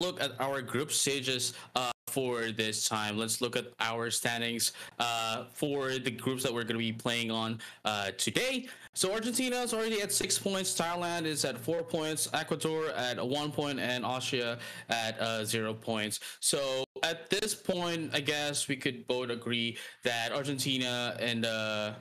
look at our group stages uh, for this time. Let's look at our standings uh, for the groups that we're going to be playing on uh, today. So Argentina is already at six points. Thailand is at four points. Ecuador at one point, and Austria at uh, zero points. So at this point, I guess we could both agree that Argentina and uh,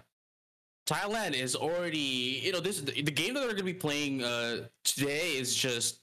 Thailand is already, you know, this the game that they're going to be playing uh, today is just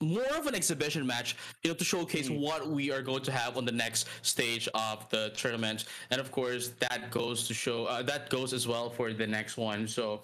more of an exhibition match, you know, to showcase mm. what we are going to have on the next stage of the tournament. And of course, that goes to show uh, that goes as well for the next one. So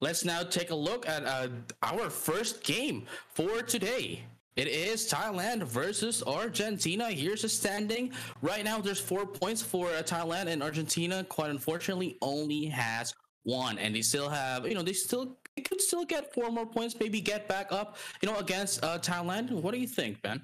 let's now take a look at uh, our first game for today. It is Thailand versus Argentina. Here's the standing. Right now, there's four points for uh, Thailand, and Argentina, quite unfortunately, only has one. And they still have, you know, they still they could still get four more points, maybe get back up, you know, against uh, Thailand. What do you think, Ben?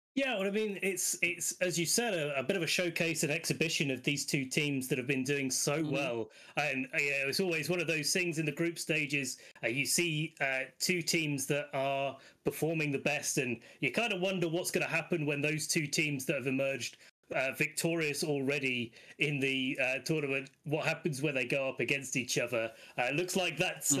Yeah, well, I mean, it's it's as you said, a, a, bit of a showcase and exhibition of these two teams that have been doing so mm-hmm. well. And uh, yeah, it's always one of those things in the group stages. Uh, you see uh, two teams that are performing the best, and you kind of wonder what's going to happen when those two teams that have emerged uh, victorious already in the uh, tournament. What happens when they go up against each other? Uh, looks like that's uh,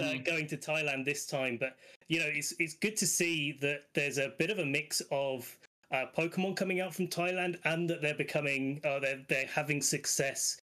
mm-hmm. going to Thailand this time, but you know it's it's good to see that there's a bit of a mix of uh, Pokemon coming out from Thailand and that they're becoming uh, they're they're having success.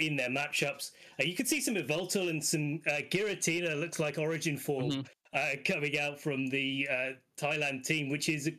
in their matchups, you can see some Yveltal and some Giratina. Looks like Origin form mm-hmm. coming out from the Thailand team, which is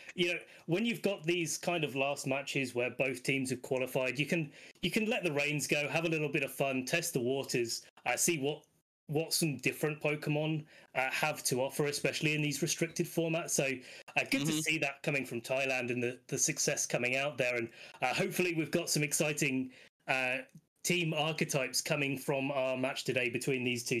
you know when you've got these kind of last matches where both teams have qualified you can you can let the reins go have a little bit of fun test the waters. Uh, see what what some different pokemon uh, have to offer especially in these restricted formats. So uh, good mm-hmm. to see that coming from thailand and the, the success coming out there. And uh, hopefully we've got some exciting uh, team archetypes coming from our match today between these two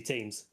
teams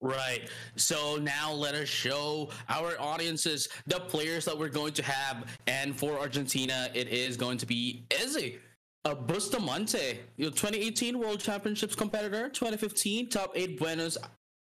Right. So now let us show our audiences the players that we're going to have. And for Argentina, it is going to be Izzy. Uh, Bustamante, your 2018 World Championships competitor, 2015 top eight Buenos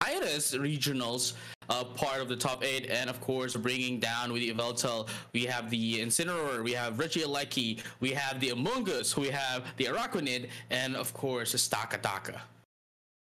Aires regionals, uh, part of the top eight, and of course bringing down with the Yveltal, we have the Incineroar, we have Regieleki, we have the Amoonguss, we have the Araquanid, and of course Stakataka.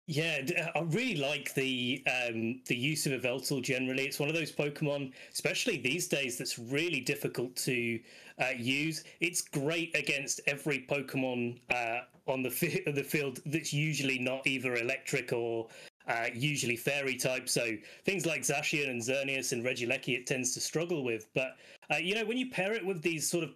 Yeah, I really like the um, the use of Yveltal generally. It's one of those Pokemon, especially these days, that's really difficult to uh, use. It's great against every Pokemon uh, on the fi- the field that's usually not either electric or uh, usually fairy type. So things like Zacian and Xerneas and Regieleki it tends to struggle with. But uh, you know, when you pair it with these sort of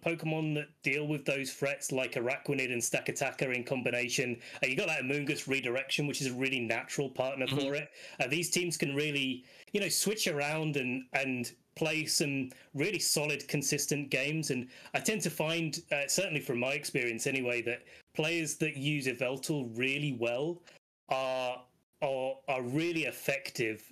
Pokemon that deal with those threats like Araquanid and Stakataka in combination, uh, you got that Amoonguss redirection, which is a really natural partner mm-hmm. for it. Uh, these teams can really, you know, switch around and and play some really solid, consistent games. And I tend to find, uh, certainly from my experience anyway, that players that use Yveltal really well are are are really effective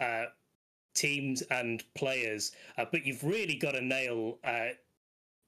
uh, teams and players, uh, but you've really got to nail uh,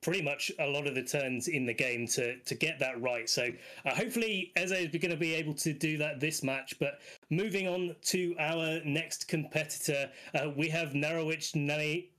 pretty much a lot of the turns in the game to to get that right. So uh, hopefully Eze is going to be able to do that this match. But moving on to our next competitor, uh, we have Narawitch Nani.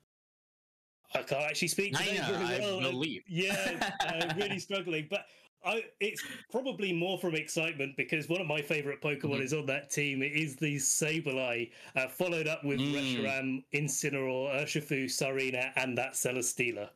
I can't actually speak today very well. I believe. Yeah, uh, really struggling. But I, it's probably more from excitement because one of my favorite Pokemon mm-hmm. is on that team. It is the Sableye, uh, followed up with mm. Reshiram, Incineroar, Urshifu, Tsareena, and that Celesteela.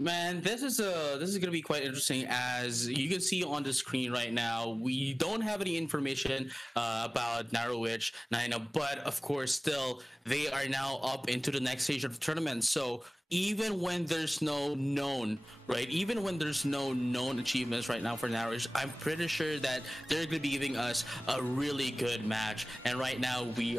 Man, this is a this is going to be quite interesting. As you can see on the screen right now, we don't have any information uh, about Narawitch Nina, but of course, still they are now up into the next stage of the tournament. So even when there's no known, right? Even when there's no known achievements right now for Narawitch, I'm pretty sure that they're going to be giving us a really good match. And right now, we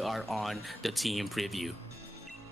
are on the team preview.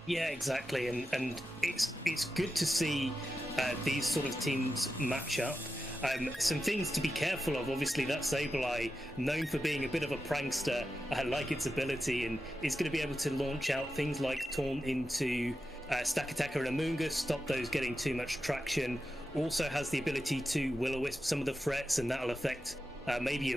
Yeah, exactly, and and it's it's good to see uh, these sort of teams match up. Um, some things to be careful of. Obviously, that Sableye, known for being a bit of a prankster, uh, like its ability, and is going to be able to launch out things like Taunt into uh, attacker and Amoonguss, stop those getting too much traction. Also has the ability to Will-O-Wisp some of the threats, and that'll affect Uh, maybe a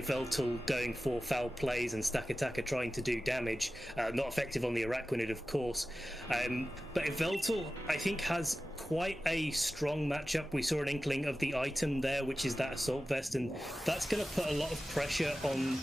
Yveltal going for foul plays and Stakataka trying to do damage. Uh, not effective on the Araquanid, of course. Um, but Yveltal, I think, has quite a strong matchup. We saw an inkling of the item there, which is that Assault Vest, and that's going to put a lot of pressure on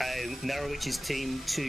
um, team to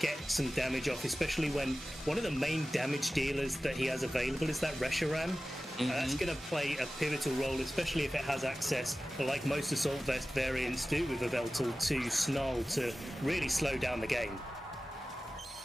get some damage off, especially when one of the main damage dealers that he has available is that Reshiram. Mm-hmm. Uh, that's going to play a pivotal role, especially if it has access, like most Assault Vest variants do with Yveltal, to Snarl to really slow down the game.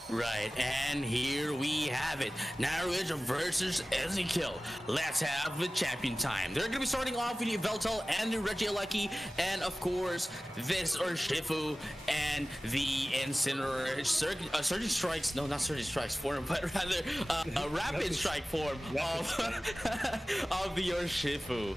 Right, and here we have it. Narawitch versus Ezekiel. Let's have the champion time. They're going to be starting off with Yveltal and the Regieleki, and of course, this or Urshifu and the Incineroar. Sur- uh, Surging Strikes, no, not Surging Strikes form, but rather uh, a Rapid Strike form of, of the Urshifu.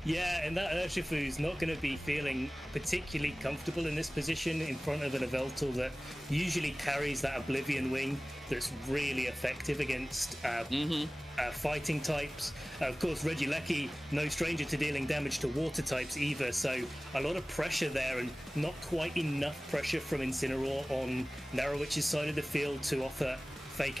Yeah, and that Urshifu is not going to be feeling particularly comfortable in this position in front of an Yveltal that usually carries that Oblivion Wing that's really effective against uh, mm-hmm. uh, fighting types. Uh, of course, Regieleki, no stranger to dealing damage to water types either, so a lot of pressure there and not quite enough pressure from Incineroar on Narawitch's side of the field to offer fake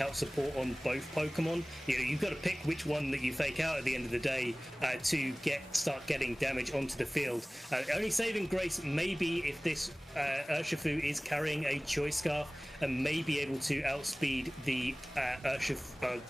out support on both Pokemon. You know, you've got to pick which one that you fake out at the end of the day uh, to get start getting damage onto the field. Uh, only saving grace maybe if this uh, Urshifu is carrying a Choice Scarf and may be able to outspeed the uh, Urshifu, uh,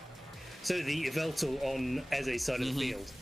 so the Yveltal on Eze's side mm-hmm. of the mm-hmm. field.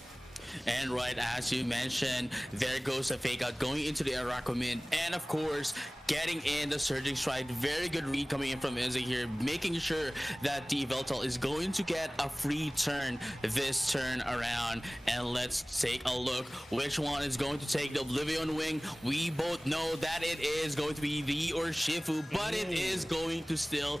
And right as you mentioned, there goes a fake out going into the Araquanid, and of course, getting in the surging strike. Very good read coming in from Izzy here, making sure that the Yveltal is going to get a free turn this turn around. And let's take a look which one is going to take the Oblivion Wing. We both know that it is going to be the Urshifu, but it mm. is going to still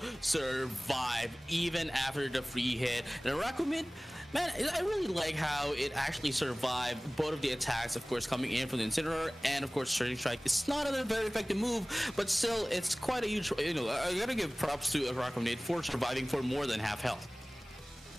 survive even after the free hit. And Araquanid man, I really like how it actually survived both of the attacks, of course, coming in from the Incineroar and, of course, Surging Strike. It's not a very effective move, but still, it's quite a huge, you know, I gotta give props to Araquanid for surviving for more than half health.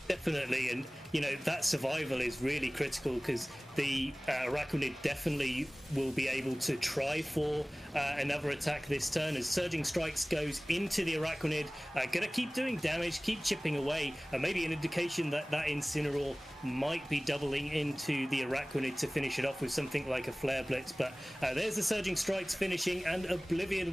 Definitely, and you know that survival is really critical because the uh, Araquanid definitely will be able to try for uh, another attack this turn as Surging Strikes goes into the Araquanid. Uh, gonna keep doing damage, keep chipping away, and maybe an indication that that Incineroar might be doubling into the Araquanid to finish it off with something like a Flare Blitz. But uh, there's the Surging Strikes finishing, and Oblivion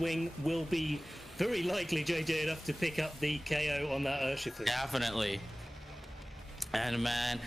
Wing will be very likely JJ enough to pick up the KO on that Urshifu. Definitely. And man,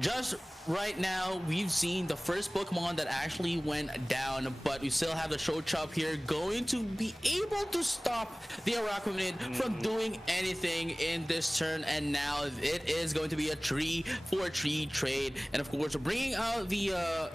just right now we've seen the first Pokemon that actually went down, but we still have the Throat Chop here going to be able to stop the Araquanid mm. from doing anything in this turn. And now it is going to be a tree for tree trade. And of course, bringing out the uh,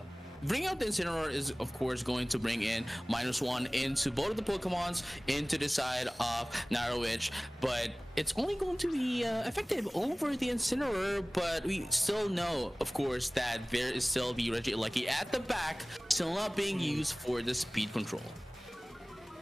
Bring out the Incineroar is, of course, going to bring in minus one into both of the Pokemons into the side of Narawitch, but it's only going to be uh, effective over the Incineroar, but we still know, of course, that there is still the Regieleki at the back, still not being used for the speed control.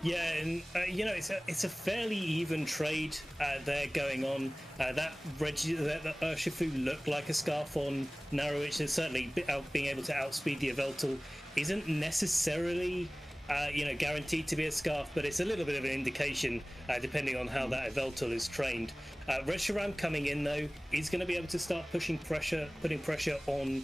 Yeah, and uh, you know it's a it's a fairly even trade uh, there going on. Uh, that Reggie, that, that Urshifu looked like a scarf on Narawitch. And certainly, being able to outspeed the Yveltal isn't necessarily uh, you know, guaranteed to be a scarf, but it's a little bit of an indication uh, depending on how that Yveltal is trained. Uh, Reshiram coming in though is going to be able to start pushing pressure, putting pressure on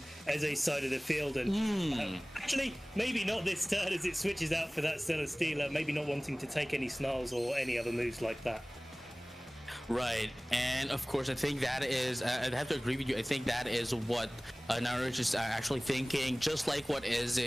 Eze's side of the field, and mm. actually maybe not this turn as it switches out for that Celesteela, maybe not wanting to take any snarls or any other moves like that. Right, and of course, I think that is. Uh, I'd have to agree with you. I think that is what uh, is actually thinking, just like what is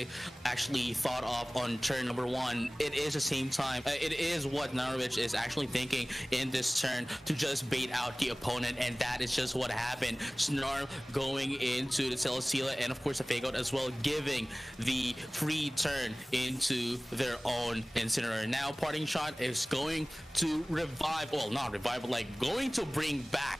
actually thought of on turn number one. It is the same time. Uh, it is what Naruto is actually thinking in this turn to just bait out the opponent, and that is just what happened. Snarl going into the Celesteela, and of course the fake out as well, giving the free turn into their own Incineroar. Now, parting shot is going to revive. Well, not revive, but like going to bring back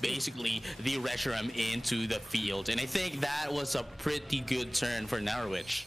basically the Reshiram into the field. And I think that was a pretty good turn for Narawitch.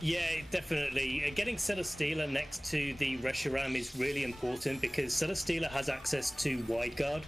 Yeah, definitely. Uh, getting Celesteela next to the Reshiram is really important because Celesteela has access to Wide Guard.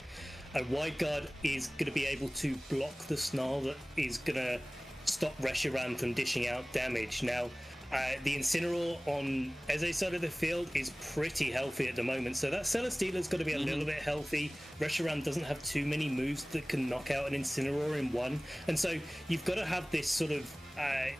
And Wide Guard is going to be able to block the Snarl that is going to stop Reshiram from dishing out damage. Now, Uh, the Incineroar on Eze's side of the field is pretty healthy at the moment, so that Celesteela's got to be a mm-hmm. little bit healthy. Reshiram doesn't have too many moves that can knock out an Incineroar in one, and so you've got to have this sort of uh,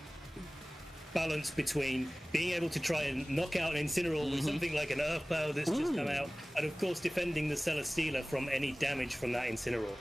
balance between being able to try and knock out an Incineroar mm-hmm. with something like an Earth Power that's Ooh. just come out, and of course defending the Celesteela from any damage from that Incineroar.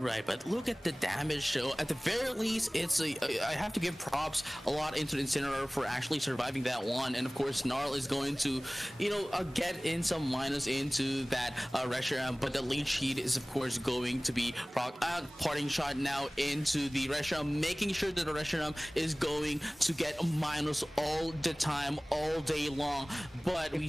Right, but look at the damage. So at the very least, it's a. I have to give props a lot into Incineroar for actually surviving that one, and of course, Snarl is going to, you know, uh, get in some minus into that uh, Reshiram, but the lead sheet is of course going to be proc- uh, parting shot now into the Reshiram, making sure that the Reshiram is going to get minus all the time, all day long. But we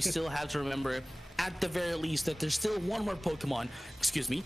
still have to remember at the very least that there's still one more Pokemon, excuse me,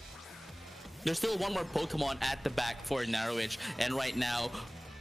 there's still one more Pokemon at the back for Narawitch, and right now,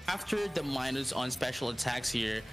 after the minus on special attacks here,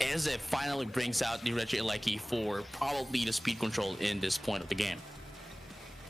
as it finally brings out the Regieleki for probably the speed control in this point of the game.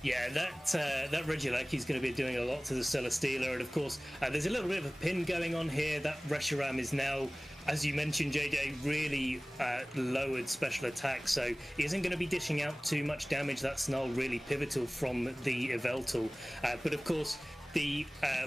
Yeah, that uh, that Regieleki is going to be doing a lot to the Celesteela, and of course, uh, there's a little bit of a pin going on here. That Reshiram is now as you mentioned, JJ really uh, lowered special attack, so he isn't going to be dishing out too much damage. That's now really pivotal from the Yveltal. Uh, but of course, the uh,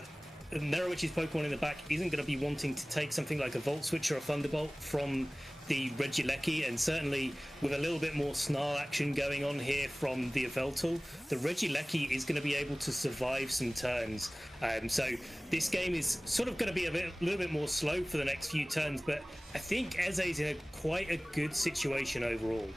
Pokemon in the back isn't going to be wanting to take something like a Volt Switch or a Thunderbolt from the Regieleki, and certainly with a little bit more snarl action going on here from the Yveltal, the Regieleki is going to be able to survive some turns. Um, so this game is sort of going to be a bit, little bit more slow for the next few turns, but I think Eze is in a, quite a good situation overall.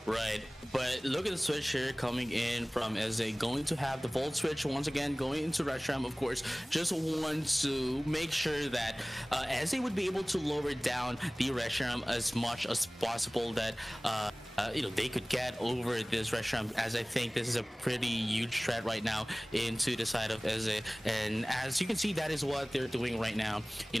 Right, but look at the switch here coming in from Eze going to have the Volt switch once again going into Reshiram, of course. Just wants to make sure that uh, Eze would be able to lower down the Reshiram as much as possible that uh, uh, you know they could get over this Reshiram as I think this is a pretty huge threat right now into the side of Eze and as you can see that is what they're doing right now you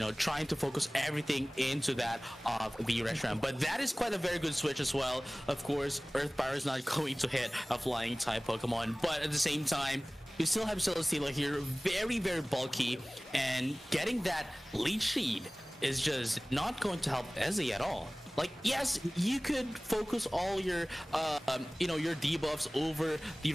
know trying to focus everything into that of the Reshiram but that is quite a very good switch as well of course Earth Power is not going to hit a flying type Pokemon but at the same time you still have Celesteela here, very, very bulky, and getting that leech seed is just not going to help Eze at all. Like, yes, you could focus all your, uh, um, you know, your debuffs over the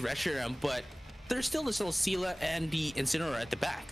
Reshiram, but there's still the Celesteela and the Incineroar at the back.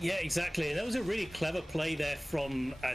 Yeah, exactly. And that was a really clever play there from uh,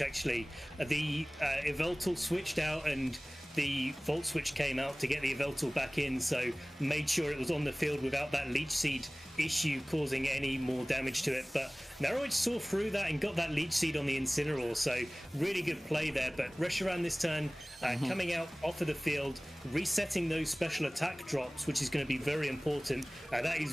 actually. The uh, switched out and the Volt Switch came out to get the Yveltal back in, so made sure it was on the field without that Leech Seed issue causing any more damage to it. But Narawitch saw through that and got that leech seed on the Incineroar, so really good play there. But Reshiram this turn uh, mm-hmm. coming out off of the field, resetting those special attack drops, which is going to be very important. Uh, that is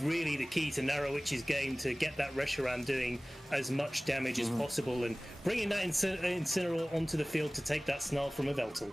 really the key to Narawitch's game to get that Reshiram doing as much damage mm-hmm. as possible and bringing that Incineroar onto the field to take that Snarl from Yveltal.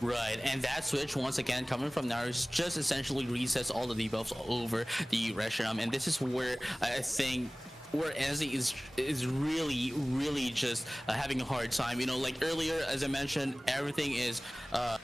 Right, and that switch once again coming from Naruto just essentially resets all the debuffs over the Reshiram, and this is where I think where Enzi is is really really just uh, having a hard time. You know, like earlier as I mentioned, everything is uh,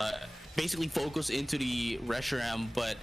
basically focused into the Reshiram, but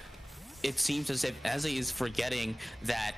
it seems as if Enzi is forgetting that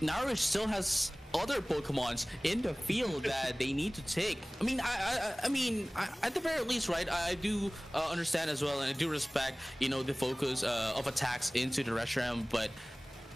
Naruto still has other Pokemons in the field that they need to take. I mean, I, I, I mean, I, at the very least, right? I, do uh, understand as well, and I do respect, you know, the focus uh, of attacks into the Reshiram, but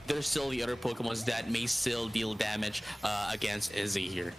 there's still the other Pokemons that may still deal damage uh, against Izzy here.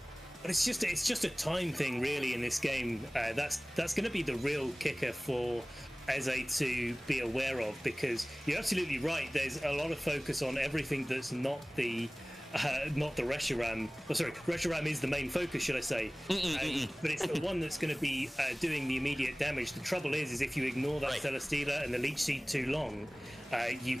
But it's just it's just a time thing, really, in this game. Uh, that's that's going to be the real kicker for Eze to be aware of because you're absolutely right. There's a lot of focus on everything that's not the uh, not the Reshiram. Oh, sorry, Reshiram is the main focus, should I say? Uh, but it's the one that's going to be uh, doing the immediate damage. The trouble is, is if you ignore that right. Celesteela and the Leech Seed too long, uh, you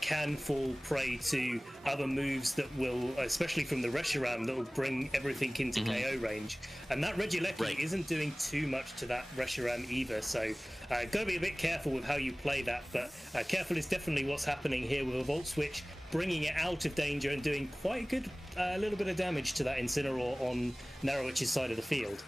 can fall prey to other moves that will, especially from the Reshiram, that will bring everything into mm-hmm. KO range. And that Regieleki right. isn't doing too much to that Reshiram either, so uh, got to be a bit careful with how you play that. But uh, careful is definitely what's happening here with a Volt Switch, bringing it out of danger and doing quite a good, a uh, little bit of damage to that Incineroar on Narawitch's side of the field.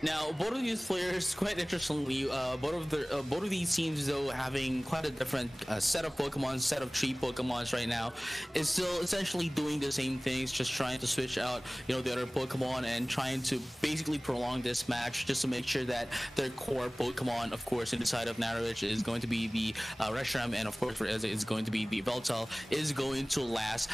Now, both of these players, quite interestingly, uh, both of the uh, both of these teams, though, having quite a different uh, set of Pokemon, set of three Pokemons right now, is still essentially doing the same things, just trying to switch out, you know, the other Pokemon and trying to basically prolong this match, just to make sure that their core Pokemon, of course, in the side of Narawitch is going to be the uh, Reshiram, and of course for Eze is going to be the Yveltal, is going to last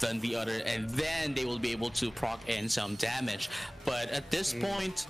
than the other, and then they will be able to proc in some damage. But at this mm. point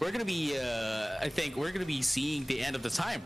we're gonna be uh, I think we're gonna be seeing the end of the timer.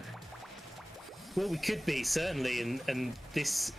Well, we could be certainly, and and this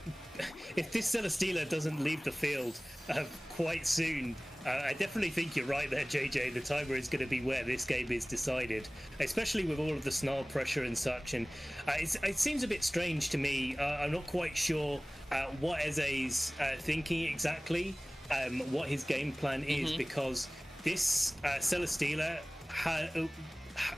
if this Celesteela doesn't leave the field uh, quite soon, uh, I definitely think you're right there, JJ. The timer is going to be where this game is decided, especially with all of the snarl pressure and such. And uh, it seems a bit strange to me. Uh, I'm not quite sure uh, what Eze's uh, thinking exactly, um, what his game plan is, mm-hmm. because this uh, Celesteela ha,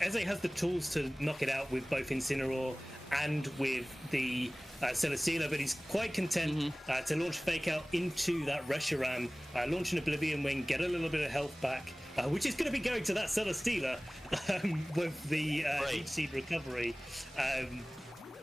Eze has the tools to knock it out with both Incineroar and with the uh, Celesteela, but he's quite content mm-hmm. uh, to launch Fake Out into that Reshiram, uh, launch an Oblivion Wing, get a little bit of health back, uh, which is going to be going to that Celesteela um, with the uh, right. Seed recovery. Um,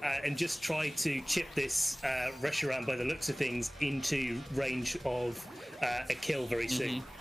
uh, and just try to chip this uh, Reshiram by the looks of things into range of uh, a kill very soon. Mm-hmm.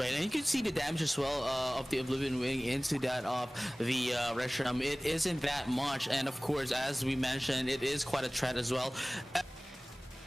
Right, and you can see the damage as well uh, of the Oblivion Wing into that of the uh, Reshiram. It isn't that much, and of course, as we mentioned, it is quite a threat as well. Uh,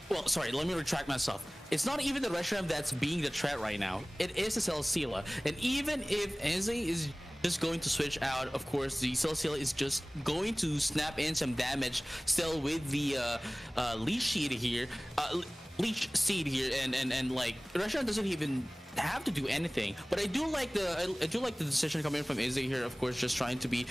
well, sorry, let me retract myself. It's not even the Reshiram that's being the threat right now. It is the Celesteela. And even if Eze is just going to switch out, of course, the Celesteela is just going to snap in some damage still with the uh, uh, Leech Seed here. Uh, Leech Seed here, and, and, and like, Reshiram doesn't even have to do anything. But I do like the I, I, do like the decision coming from Izzy here. Of course, just trying to be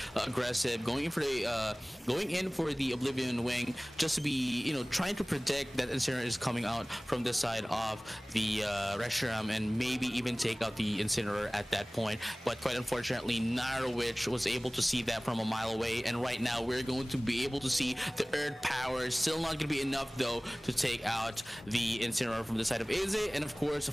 uh, aggressive, going in for the uh, going in for the Oblivion Wing, just to be you know trying to predict that Incineroar is coming out from this side of the uh, Reshiram and maybe even take out the Incineroar at that point. But quite unfortunately, Narawitch was able to see that from a mile away, and right now we're going to be able to see the Earth power. Still not going to be enough though to take out the Incineroar from the side of Izzy, and of course, a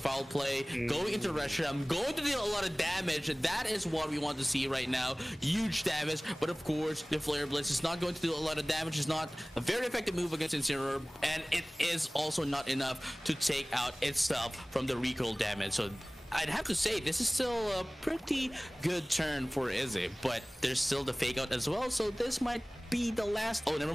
foul play. Mm. Go going into Reshiram, going to deal a lot of damage. That is what we want to see right now. Huge damage, but of course, the Flare Blitz is not going to do a lot of damage. It's not a very effective move against Incineroar, and it is also not enough to take out itself from the recoil damage. So I'd have to say this is still a pretty good turn for Izzy, but there's still the fake out as well, so this might be the last. Oh, never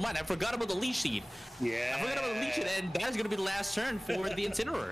mind. I forgot about the leech seed. Yeah. I forgot about the leech seed, and that's gonna be the last turn for the Incineroar.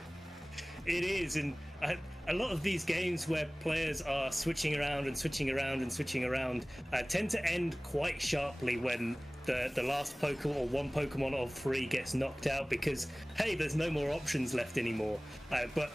It is, and a lot of these games where players are switching around and switching around and switching around uh, tend to end quite sharply when the, the last Pokemon or one Pokemon of three gets knocked out because, hey, there's no more options left anymore. Uh, but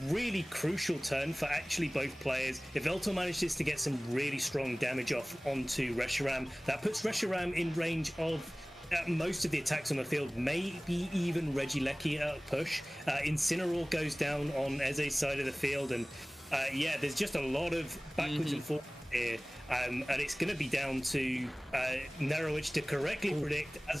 really crucial turn for actually both players. If Yveltal manages to get some really strong damage off onto Reshiram, that puts Reshiram in range of uh, most of the attacks on the field, maybe even Regieleki at a push. Uh, Incineroar goes down on Eze's side of the field, and uh, yeah, there's just a lot of backwards mm-hmm. and forwards here. Um, and it's going to be down to uh, to correctly Ooh. predict, as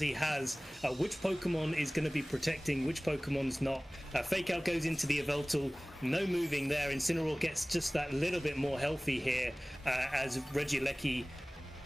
he has, uh, which Pokemon is going to be protecting, which Pokemon's not. Uh, Fake Out goes into the Yveltal, no moving there. Incineroar gets just that little bit more healthy here uh, as Regieleki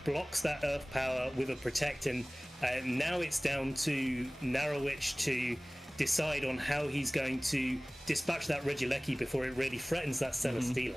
blocks that Earth power with a Protect, and uh, now it's down to Narawitch to decide on how he's going to dispatch that Regieleki before it really threatens that Celesteela.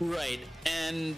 Mm-hmm. Right, and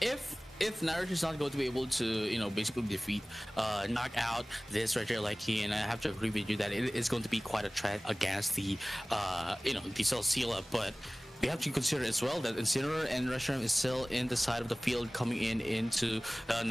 if if Naruto is not going to be able to, you know, basically defeat, uh, knock out this Regieleki, and I have to agree with you that it is going to be quite a threat against the, uh, you know, the Celesteela, but we have to consider as well that Incineroar and Reshiram is still in the side of the field coming in into uh,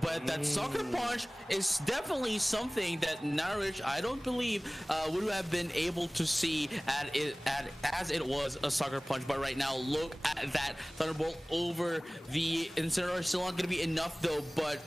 but that Sucker Punch is definitely something that Narawitch, I don't believe, uh, would have been able to see at it at as it was a Sucker Punch. But right now, look at that Thunderbolt over the Incineroar. Still not going to be enough though, but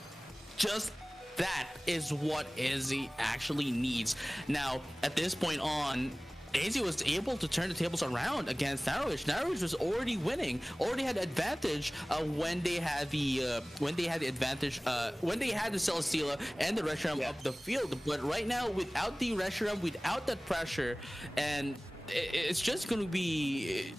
just that is what Izzy actually needs. Now, at this point on, Daisy was able to turn the tables around against Narawitch. Narawitch was already winning, already had advantage uh, when they had the uh, when they had the advantage uh, when they had the Celesteela and the Reshiram yeah. up the field. But right now, without the Reshiram, without that pressure, and it's just going to be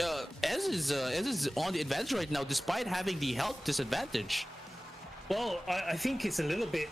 uh, Ez is uh, Ez is on the advantage right now, despite having the health disadvantage. Well, I, I think it's a little bit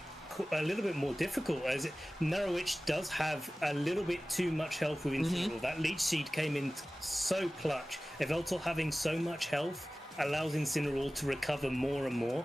a little bit more difficult as it, does have a little bit too much health with Incineroar. Mm-hmm. That Leech Seed came in so clutch. Yveltal having so much health allows Incineroar to recover more and more.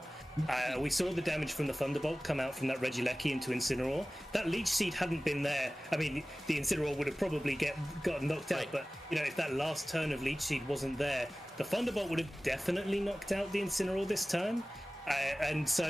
Uh, we saw the damage from the Thunderbolt come out from that Regieleki into Incineroar. That Leech Seed hadn't been there. I mean, the Incineroar would have probably get got knocked out, but you know, if that last turn of Leech Seed wasn't there, the Thunderbolt would have definitely knocked out the Incineroar this turn. Uh, and so,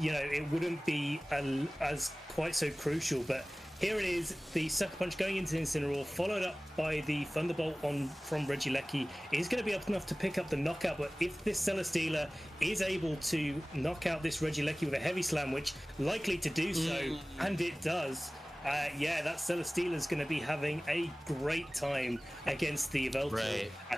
you know, it wouldn't be a, as quite so crucial. But here it is, the Sucker Punch going into Incineroar, followed up by the Thunderbolt on from Regieleki. Is going to be up enough to pick up the knockout, but if this Celesteela is able to knock out this Regieleki with a heavy slam, which likely to do so, mm. and it does, uh, yeah, that Celesteela is going to be having a great time against the Yveltal. Right. Uh,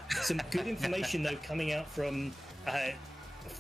some good information though coming out from uh,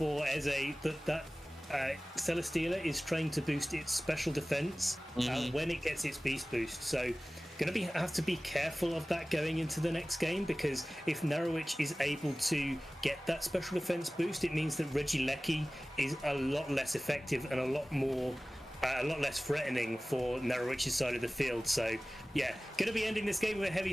for Eze that that uh, Celesteela is trying to boost its special defense uh, mm-hmm. uh, when it gets its beast boost. So going to be have to be careful of that going into the next game because if Narawitch is able to get that special defense boost, it means that Regieleki is a lot less effective and a lot more. Uh, a lot less threatening for Narawitch's side of the field. So, yeah, going to be ending this game with a heavy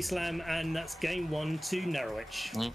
slam, and that's game one to Narawitch. Mm-hmm.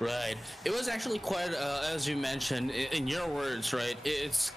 Right. It was actually quite, uh, as you mentioned, in your words, right? It's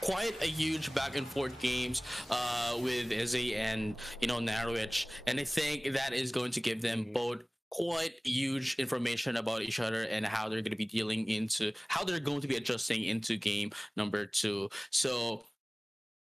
quite a huge back and forth games uh, with Izzy and you know Narawitch, and I think that is going to give them mm-hmm. both quite huge information about each other and how they're going to be dealing into how they're going to be adjusting into game number two. So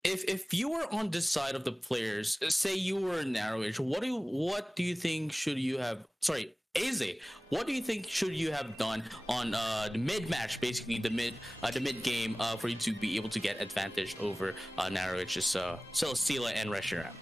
if if you were on this side of the players, say you were Narawitch, what do you, what do you think should you have? Sorry, Aze, what do you think should you have done on uh, the mid match, basically the mid uh, the mid game, uh, for you to be able to get advantage over uh, Narawitch's uh, Celesteela and Reshiram?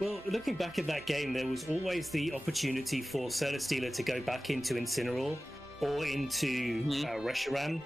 Well, looking back at that game, there was always the opportunity for Celesteela to go back into Incineroar or into mm-hmm. uh, Reshiram,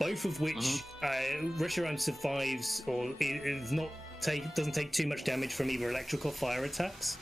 both of which mm-hmm. uh, Reshiram survives or is not take doesn't take too much damage from either electric or fire attacks.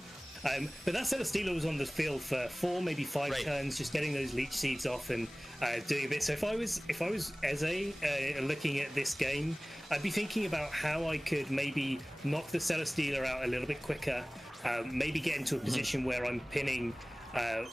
Um, but that said, Steeler was on the field for four, maybe five right. turns, just getting those leech seeds off and uh, doing a bit. So if I was if I was Eze uh, looking at this game, I'd be thinking about how I could maybe knock the Celesteela out a little bit quicker, um, maybe get into a mm-hmm. position mm-hmm. where I'm pinning uh,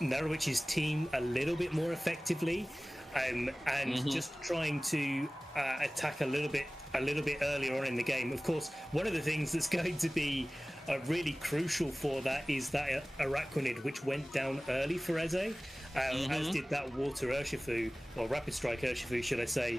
Narawitch's team a little bit more effectively, um, and mm-hmm. just trying to uh, attack a little bit a little bit earlier on in the game. Of course, one of the things that's going to be uh, really crucial for that is that Araquanid, which went down early for Eze, um, mm-hmm. as did that Water Urshifu, or Rapid Strike Urshifu, should I say.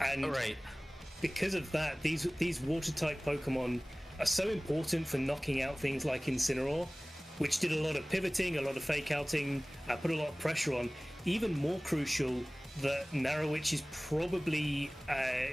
And right. because of that, these these water type Pokemon are so important for knocking out things like Incineroar, which did a lot of pivoting, a lot of fake outing, uh, put a lot of pressure on. Even more crucial that Narawitch is probably uh,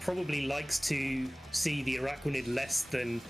probably likes to see the Araquanid less than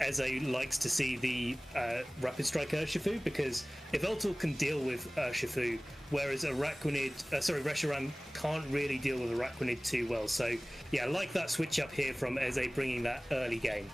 Eze likes to see the uh, Rapid Strike Urshifu because Yveltal can deal with Urshifu, whereas Araquanid, uh, sorry, Reshiram can't really deal with Araquanid too well. So yeah, I like that switch up here from Eze bringing that early game.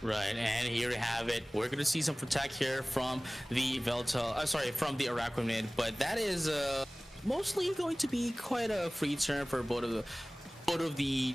Right, and here we have it. We're going to see some protect here from the Yveltal, uh, sorry, from the Araquanid, but that is uh, mostly going to be quite a free turn for both of the both of the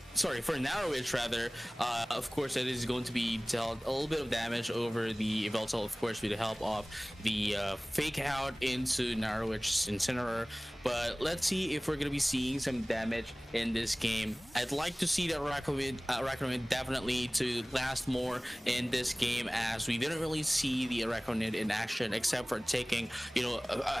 sorry for Narawitch rather uh, of course it is going to be dealt a little bit of damage over the Yveltal of course with the help of the uh, fake out into Narawitch's Incineroar. But let's see if we're going to be seeing some damage in this game. I'd like to see the Araquanid, uh, definitely to last more in this game as we didn't really see the Araquanid in action except for taking you know a, a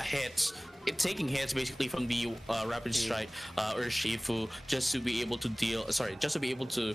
hits it, taking hits basically from the uh, rapid strike uh, Urshifu just to be able to deal. Sorry, just to be able to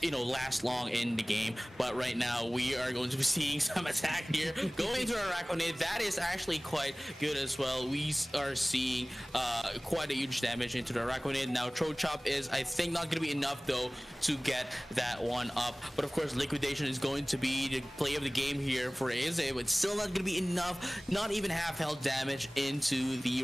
you know last long in the game but right now we are going to be seeing some attack here going to Araquanid that is actually quite good as well. We are seeing uh, quite a huge damage into the Araquanid now Throat Chop is I think not going to be enough though to get that one up. But of course liquidation is going to be the play of the game here for Eze but still not going to be enough not even half health damage into the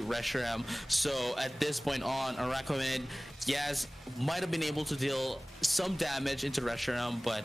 Reshiram so at this point on Araquanid Yaz might have been able to deal some damage into Reshiram, but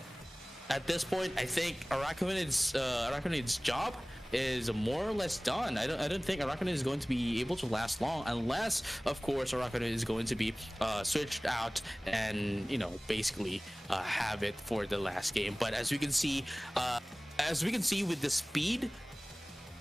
at this point, I think Araquanid's uh, Araquanid's job is more or less done. I don't, I don't think Araquanid is going to be able to last long unless, of course, Araquanid is going to be uh, switched out and, you know, basically uh, have it for the last game. But as we can see, uh, as we can see with the speed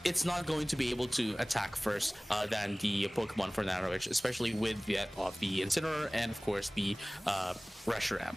it's not going to be able to attack first uh, than the Pokemon for Narawitch, especially with the of the Incineroar and of course the uh, Reshiram.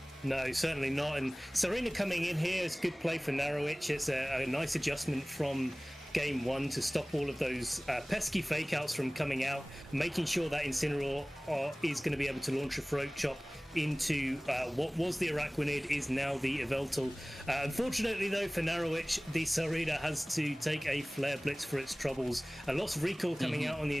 No, certainly not. And Tsareena coming in here is good play for Narawitch. It's a, a nice adjustment from game one to stop all of those uh, pesky fake outs from coming out, making sure that Incineroar uh, is going to be able to launch a throat chop into uh, what was the Araquanid is now the Yveltal. Uh, unfortunately, though, for Narawitch, the Tsareena has to take a Flare Blitz for its troubles. A lot of recall coming mm-hmm. out on the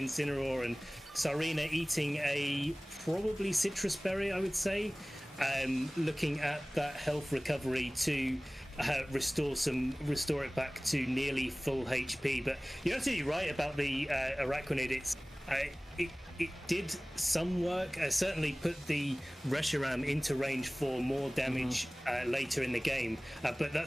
Incineroar, and Tsareena eating a probably citrus Berry, I would say. Um, looking at that health recovery to uh, restore some restore it back to nearly full HP. But you're absolutely right about the uh, Araquanid. It's uh, it it did some work. Uh, certainly put the Reshiram into range for more damage mm-hmm. uh, later in the game. Uh, but that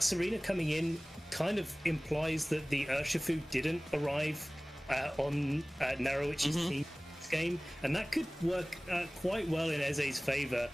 Tsareena coming in kind of implies that the Urshifu didn't arrive uh, on uh, mm-hmm. team game, and that could work uh, quite well in Eze's favour,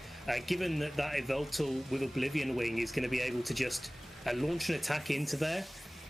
given that that Yveltal with Oblivion Wing is going to be able to just launch an attack into there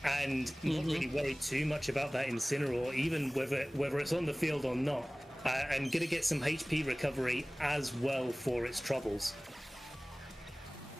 and not mm-hmm. really worry too much about that Incineroar, even whether whether it's on the field or not uh, and going to get some HP recovery as well for its troubles.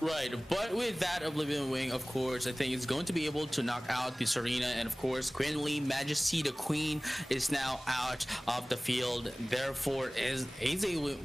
Right, but with that Oblivion Wing, of course, I think it's going to be able to knock out the Tsareena, and of course, Queenly Majesty, the Queen, is now out of the field. Therefore, is Aze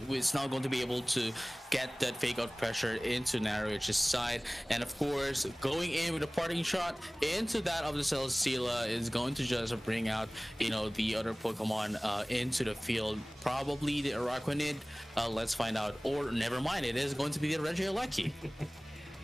is now going to be able to get that fake out pressure into Narawitch's side. And of course, going in with a parting shot into that of the Celesteela is going to just bring out, you know, the other Pokemon uh, into the field. Probably the Araquanid. Uh, let's find out. Or never mind, it is going to be the Regieleki.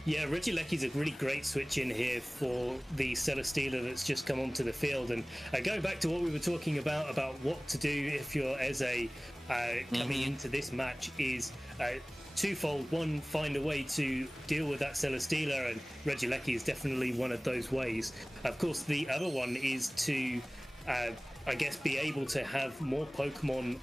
Yeah, Regieleki's a really great switch in here for the Celesteela that's just come onto the field. And uh, going back to what we were talking about, about what to do if you're Eze uh, coming mm-hmm. into this match, is uh, twofold. One, find a way to deal with that Celesteela, and Regieleki is definitely one of those ways. Of course, the other one is to, uh, I guess, be able to have more Pokemon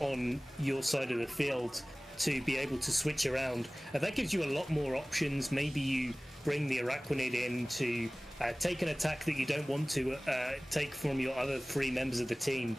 on your side of the field to be able to switch around. Uh, that gives you a lot more options. Maybe you bring the Araquanid in to uh, take an attack that you don't want to uh, take from your other three members of the team.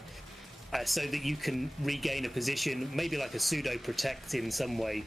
Uh, so that you can regain a position, maybe like a pseudo protect in some way,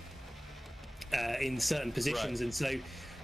uh, in certain positions, right. and so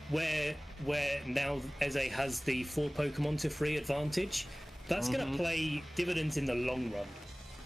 where where now Eze has the four Pokemon to free advantage, that's mm-hmm. going to play dividends in the long run.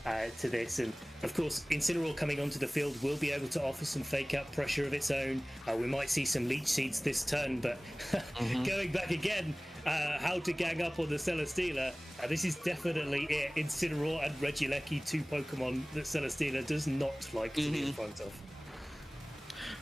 Uh, to this. And of course, Incineroar coming onto the field will be able to offer some fake out pressure of its own. Uh, we might see some leech seeds this turn, but mm-hmm. going back again, uh, how to gang up on the Celesteela. Uh, this is definitely it. Incineroar and Regieleki, two Pokemon that Celesteela does not like to mm-hmm. be in mm-hmm. front of.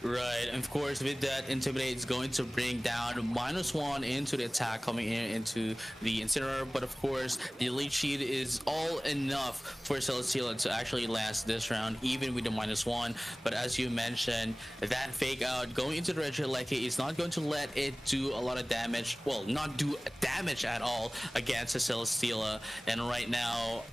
Right, and of course, with that, Intimidate is going to bring down minus one into the attack coming in into the Incineroar, but of course, the Elite Sheet is all enough for Celesteela to actually last this round, even with the minus one. But as you mentioned, that fake out going into the Regieleki is not going to let it do a lot of damage. Well, not do damage at all against the Celesteela. And right now,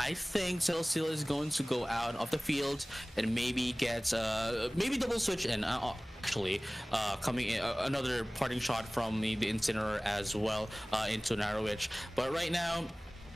I think Celesteela is going to go out of the field and maybe get uh, maybe double switch and Uh, actually, uh, coming in uh, another parting shot from the, the Incineroar as well uh, into Narawitch. But right now,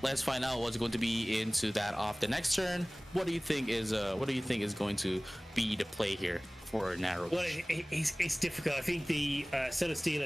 let's find out what's going to be into that off the next turn. What do you think is uh, what do you think is going to be the play here for Narawitch? Well, it, it's, it's difficult. I think the uh,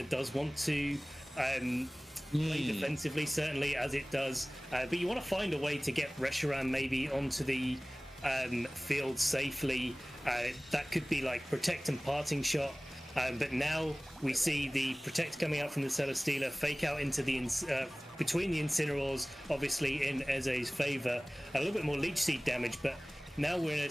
does want to. Um, play mm. defensively, certainly as it does. Uh, but you want to find a way to get Reshiram maybe onto the um, field safely. Uh, that could be like protect and parting shot. Um, but now we see the protect coming out from the Celesteela, fake out into the uh, between the Incineroars, obviously in Eze's favour. A little bit more leech seed damage, but now we're in a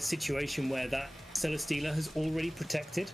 situation where that Celesteela has already protected.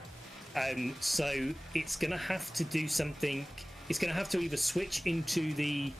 Um, so it's going to have to do something it's going to have to either switch into the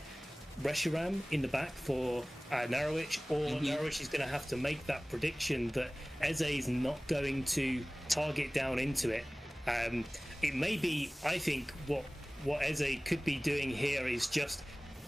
Reshiram in the back for uh, Narawitch, or mm-hmm. Narawitch is going to have to make that prediction that Eze is not going to target down into it. Um, it may be, I think, what what Eze could be doing here is just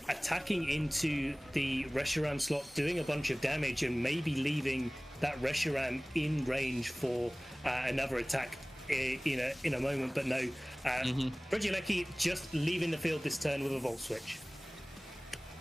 attacking into the Reshiram slot, doing a bunch of damage, and maybe leaving that Reshiram in range for uh, another attack in a in a moment. But no, uh, mm-hmm. Just leaving the field this turn with a Volt Switch.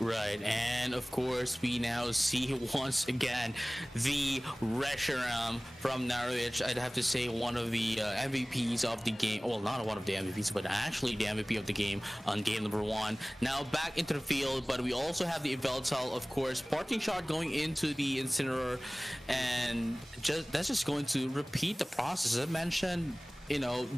Right, and of course we now see once again the Reshiram from Narawitch. I'd have to say one of the uh, MVPs of the game. Well, not one of the MVPs, but actually the MVP of the game on game number one. Now back into the field, but we also have the Yveltal, of course, parting shot going into the Incineroar, and just that's just going to repeat the process. As I mentioned, you know,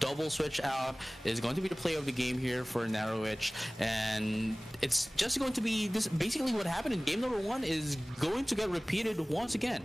double switch out is going to be the play of the game here for Narawitch, and it's just going to be this. Basically, what happened in game number one is going to get repeated once again.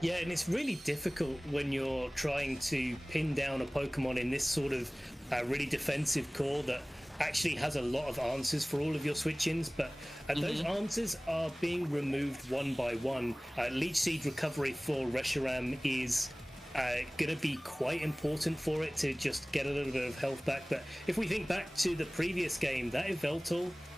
Yeah, and it's really difficult when you're trying to pin down a Pokemon in this sort of uh, really defensive core that actually has a lot of answers for all of your switch-ins, but uh, mm-hmm. those answers are being removed one by one. Uh, Leech Seed recovery for Reshiram is uh, going to be quite important for it to just get a little bit of health back. But if we think back to the previous game, that Yveltal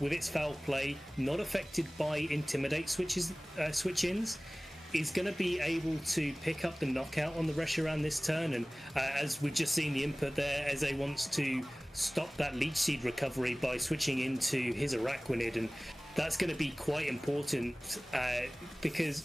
with its foul play, not affected by intimidate switches, uh, switch-ins, is going to be able to pick up the knockout on the Reshiram this turn. And uh, as we've just seen the input there, Eze wants to stop that Leech Seed recovery by switching into his Araquanid, and that's going to be quite important uh, because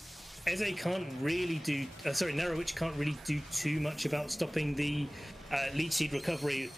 Eze can't really do. Uh, sorry, Narawitch can't really do too much about stopping the uh, leech seed recovery,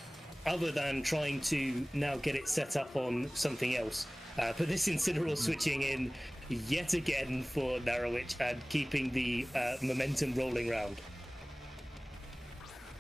other than trying to now get it set up on something else. Uh, but this Incineroar switching in yet again for Narawitch and keeping the uh, momentum rolling round.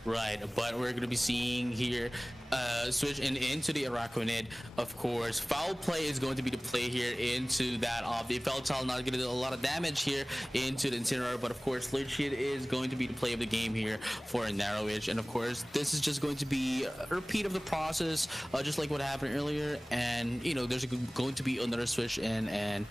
Right, but we're going to be seeing here uh, switch in into the Araquanid, of course. Foul play is going to be the play here into that of the Yveltal, not going to do a lot of damage here into the Incineroar, but of course, Seed is going to be the play of the game here for a Narawitch. and of course, this is just going to be a repeat of the process, uh, just like what happened earlier, and you know, there's going to be another switch in, and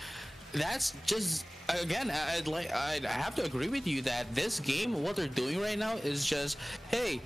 that's just again i'd like i'd have to agree with you that this game what they're doing right now is just hey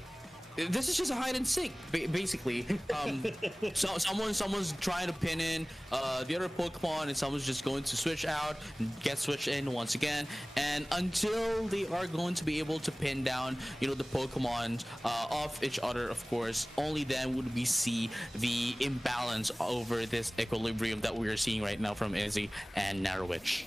this is just a hide and seek, basically. Um, so someone, someone's trying to pin in uh, the other Pokemon, and someone's just going to switch out, get switched in once again, and until they are going to be able to pin down, you know, the Pokemon uh, off each other, of course, only then would we see the imbalance over this equilibrium that we are seeing right now from Eze and Narawitch.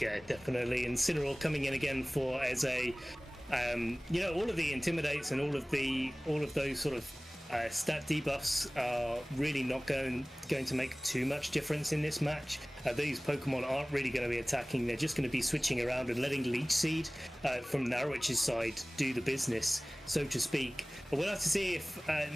Yeah, definitely. And Incineroar coming in again for as a um, you know, all of the intimidates and all of the all of those sort of uh, stat debuffs are really not going going to make too much difference in this match. Uh, these Pokemon aren't really going to be attacking; they're just going to be switching around and letting Leech Seed uh, from Narawitch's side do the business, so to speak. But we'll have to see if uh,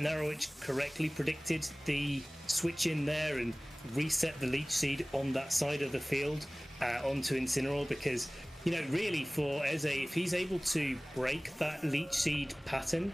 correctly predicted the switch in there and reset the Leech Seed on that side of the field uh, onto Incineroar because you know, really for Eze, if he's able to break that leech seed pattern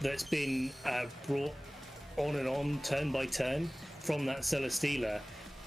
that's been uh, brought on and on, turn by turn, from that Celesteela,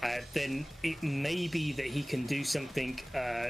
uh, then it may be that he can do something uh,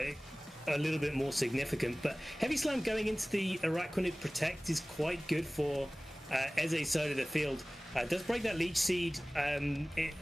a little bit more significant. But Heavy Slam going into the Araquanid Protect is quite good for uh, Eze's side of the field. Uh, does break that Leech Seed. Um, it,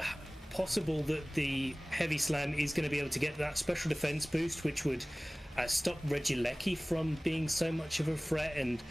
possible that the Heavy Slam is going to be able to get that special defense boost, which would uh, stop Regieleki from being so much of a threat and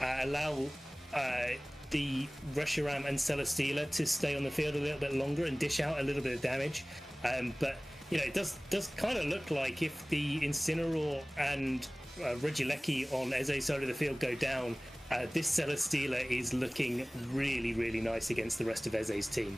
uh, allow uh, the Reshiram and Celesteela to stay on the field a little bit longer and dish out a little bit of damage. Um, but you know, it does does kind of look like if the Incineroar and uh, Regieleki on Eze's side of the field go down, uh, this Celesteela is looking really, really nice against the rest of Eze's team.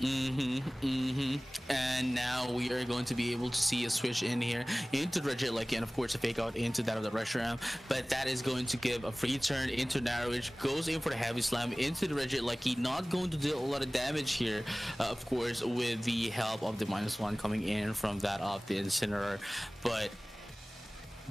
Mm-hmm. Mm-hmm. And now we are going to be able to see a switch in here into Regieleki and of course a fake out into that of the Reshiram. But that is going to give a free turn into Narawitch. Goes in for the heavy slam into the Regieleki. Not going to deal a lot of damage here, uh, of course, with the help of the minus one coming in from that of the Incineroar. But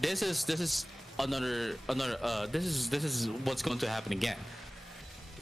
this is this is another another uh this is this is what's going to happen again.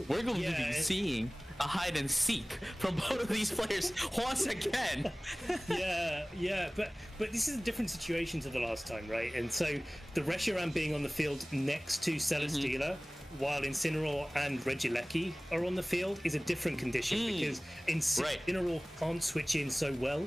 We're going yeah, to be seeing a hide and seek from both of these players once again. yeah, yeah, but but this is a different situation to the last time, right? And so the Reshiram being on the field next to Celesteela mm-hmm. while Incineroar and Regieleki are on the field is a different condition Mm. because Incineroar can't switch in so well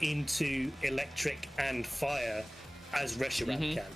into electric and fire as Reshiram Mm-hmm. can.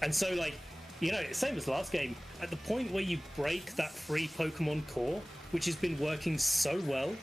And so, like, you know, same as last game, at the point where you break that free Pokemon core, which has been working so well,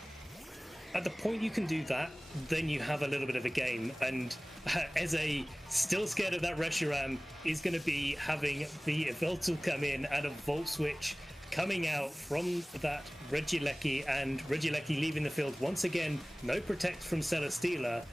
at the point you can do that, then you have a little bit of a game. And uh, Eze, still scared of that Reshiram, is going to be having the Yveltal come in and a Volt Switch coming out from that Regieleki, and Regieleki leaving the field once again. No protect from Celesteela,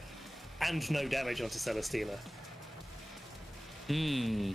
and no damage onto Celesteela. Hmm.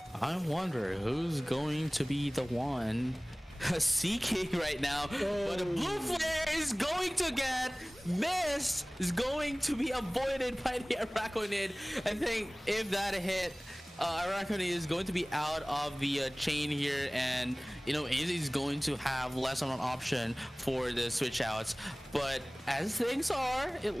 I wonder who's going to be the one seeking right now. But the blue flare is going to get missed. Is going to be avoided by the Araquanid. I think if that hit, uh, is going to be out of the uh, chain here, and you know is going to have less of an option for the switch outs. But as things are, it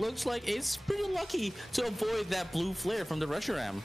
looks like it's pretty lucky to avoid that blue flare from the Reshiram.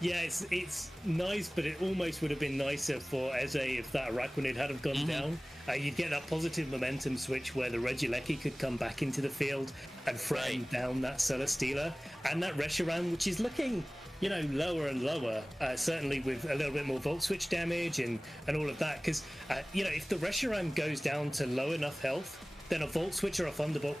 Yeah, it's it's nice, but it almost would have been nicer for Eze if that Araquanid had have gone down. Uh, you'd get that positive momentum switch where the Regieleki could come back into the field and threaten Right. down that Celesteela and that Reshiram, which is looking, you know, lower and lower. Uh, certainly with a little bit more Volt Switch damage and and all of that. Because uh, you know, if the Reshiram goes down to low enough health, then a Volt Switch or a Thunderbolt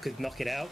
could knock it out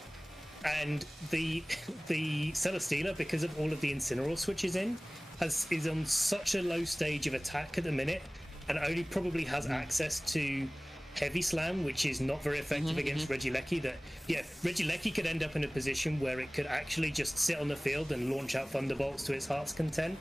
and the the Celesteela, because of all of the Incineroar switches in, has is on such a low stage of attack at the minute, and only probably has mm. access to Heavy Slam, which is not very effective mm-hmm, against mm-hmm. Regieleki. That yeah, Regieleki could end up in a position where it could actually just sit on the field and launch out Thunderbolts to its heart's content.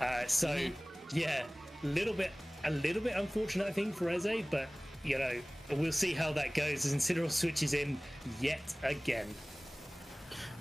Uh, so mm-hmm. yeah, a little bit a little bit unfortunate, I think, for Eze, but you know. We'll see how that goes as Incineroar switches in yet again.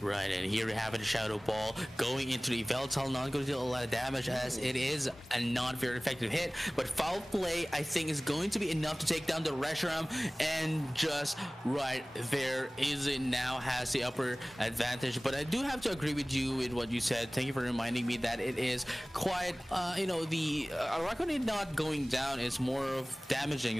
Right, and here we have it, Shadow Ball going into the Yveltal, not going to deal a lot of damage as it is a not very effective hit. But Foul Play, I think, is going to be enough to take down the Reshiram, and just right there, Eze now has the upper advantage. But I do have to agree with you in what you said. Thank you for reminding me that it is quite, uh, you know, the uh, Araquanid not going down is more of damaging,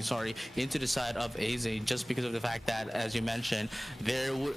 sorry, into the side of Eze, just because of the fact that, as you mentioned, there would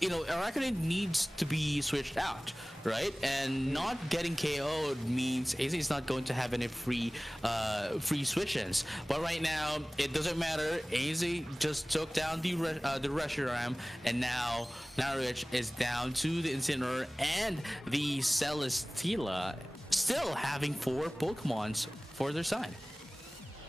you know, Araquanid needs to be switched out, right? And not getting KO'd means Eze is not going to have any free uh, free switch-ins. But right now, it doesn't matter. Eze just took down the uh, the Reshiram, and now Narawitch is down to the Incineroar and the Celesteela, still having four Pokemons for their side.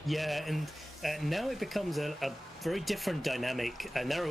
Yeah, and uh, now it becomes a, a very different dynamic. Uh, now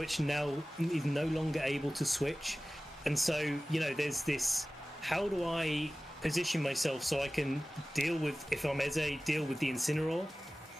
is no longer able to switch, and so you know there's this. How do I position myself so I can deal with if I'm Eze, deal with the Incineroar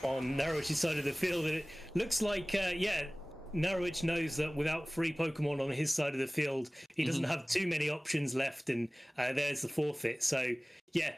on Narawitch's side of the field? And it looks like uh, yeah. Narawitch knows that without free Pokemon on his side of the field, he doesn't have too many options left, and uh, there's the forfeit. So, yeah,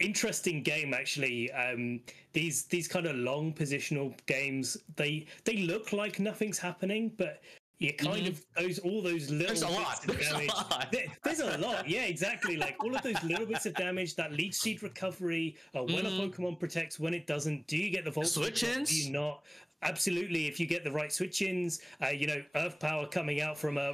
interesting game actually. Um, these these kind of long positional games, they they look like nothing's happening, but you kind of those all those little There's a bits lot. of There's a lot. There- there's a lot, yeah, exactly. Like all of those little bits of damage, that leech seed recovery, uh, when a Pokemon protects, when it doesn't, do you get the volt switch Switch-ins? Do you not? Absolutely, if you get the right switch-ins, uh, you know, Earth Power coming out from a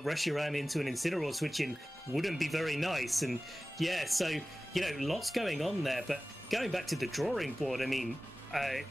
Reshiram into an Incineroar switch-in wouldn't be very nice. And yeah, so you know, lots going on there. But going back to the drawing board, I mean, uh,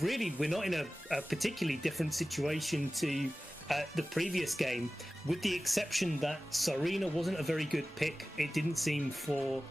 really, we're not in a, a particularly different situation to uh, the previous game, with the exception that Tsareena wasn't a very good pick. It didn't seem for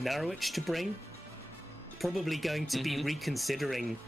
Narawitch to bring. Probably going to be reconsidering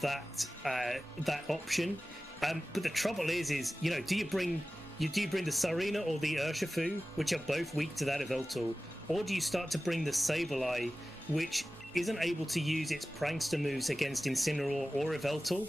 that uh, that option. Um, but the trouble is, is you know, do you bring you do you bring the Tsareena or the Urshifu, which are both weak to that of Yveltal, or do you start to bring the Sableye, which isn't able to use its prankster moves against Incineroar or Yveltal,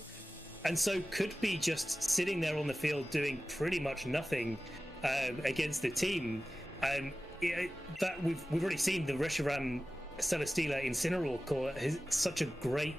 and so could be just sitting there on the field doing pretty much nothing um, against the team. Um, it, that we've we've already seen the Reshiram Celesteela Incineroar core is such a great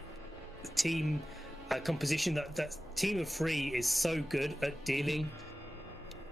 team uh, composition that that team of three is so good at dealing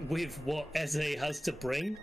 with what Eze has to bring.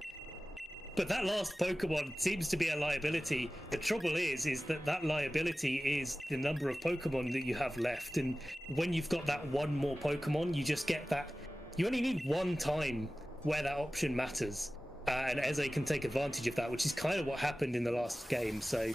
but that last Pokemon seems to be a liability. The trouble is, is that that liability is the number of Pokemon that you have left, and when you've got that one more Pokemon, you just get that. You only need one time where that option matters, uh, and Eze can take advantage of that, which is kind of what happened in the last game. So,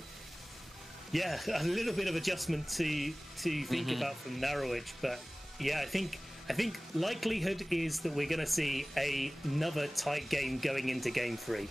yeah, a little bit of adjustment to to think mm-hmm. about from Narawitch, but yeah, I think I think likelihood is that we're going to see a, another tight game going into game three.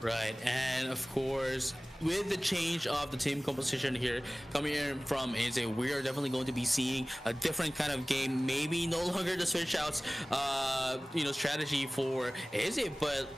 Right, and of course, with the change of the team composition here coming in from Eze, we are definitely going to be seeing a different kind of game. Maybe no longer the switch outs, uh, you know, strategy for Eze, but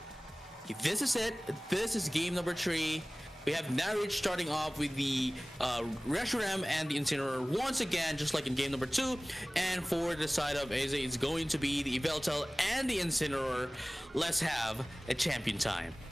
this is it. This is game number three. We have Narawitch starting off with the uh, Reshiram and the Incineroar once again, just like in game number two. And for the side of Eze, it's going to be the Yveltal and the Incineroar. Let's have a champion time.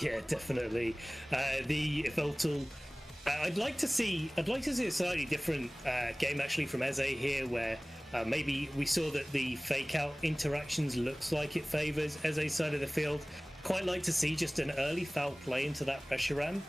Yeah, definitely. Uh, the Yveltal. Uh, I'd like to see. I'd like to see a slightly different uh, game actually from Eze here, where uh, maybe we saw that the fake out interactions looks like it favors Eze's side of the field. Quite like to see just an early foul play into that Reshiram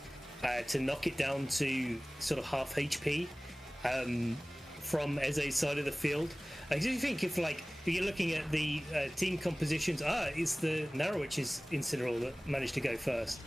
uh, to knock it down to sort of half HP um, from Eze's side of the field. I do think if like if you're looking at the uh, team compositions, ah, it's the Narawitch's Incineroar that managed to go first.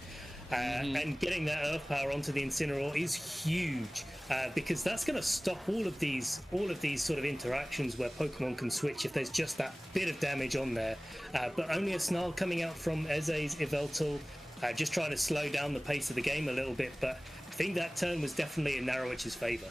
Uh, mm-hmm. And getting that Earth Power onto the Incineroar is huge uh, because that's going to stop all of these all of these sort of interactions where Pokemon can switch if there's just that bit of damage on there. Uh, but only a Snarl coming out from Eze's Yveltal, uh, just trying to slow down the pace of the game a little bit. But I think that turn was definitely in Narawitch's favor.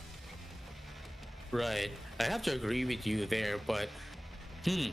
Right. I have to agree with you there, but hmm.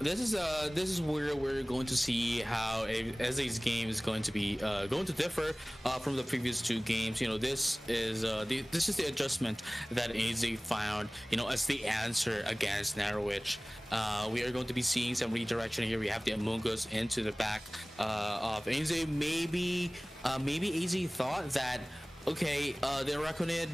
This is uh this is where we're going to see how Eze's game is going to be uh, going to differ uh, from the previous two games. You know, this is uh, the, this is the adjustment that Eze found. You know, as the answer against Narawitch. Uh, we are going to be seeing some redirection here. We have the Amoonguss into the back uh, of Eze. Maybe uh, maybe Eze thought that okay, uh, the Araquanid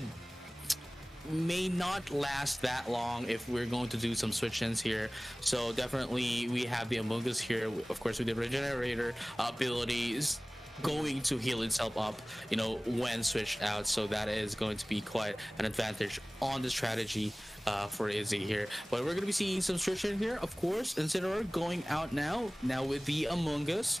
may not last that long if we're going to do some switch-ins here. So definitely we have the Amoonguss here, of course with the Regenerator abilities going to heal itself up, you know, when switched out. So that is going to be quite an advantage on the strategy uh, for Eze here. But we're going to be seeing some switch in here, of course. Incineroar going out now, now with the Amoonguss.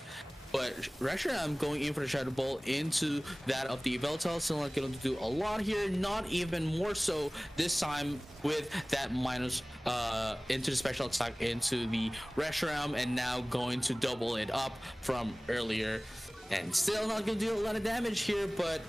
But Reshiram going in for the Shadow Ball into that of the Yveltal. Still not going to do a lot here. Not even more so this time with that minus uh, into the special attack into the Reshiram and now going to double it up from earlier. And still not going to do a lot of damage here, but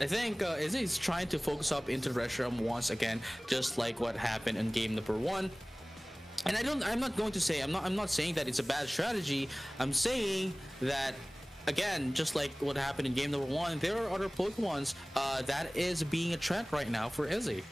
I think uh, trying to focus up into Reshiram once again, just like what happened in game number one and I don't I'm not going to say I'm not I'm not saying that it's a bad strategy. I'm saying that again, just like what happened in game number one, there are other Pokemons uh, that is being a trend right now for Eze.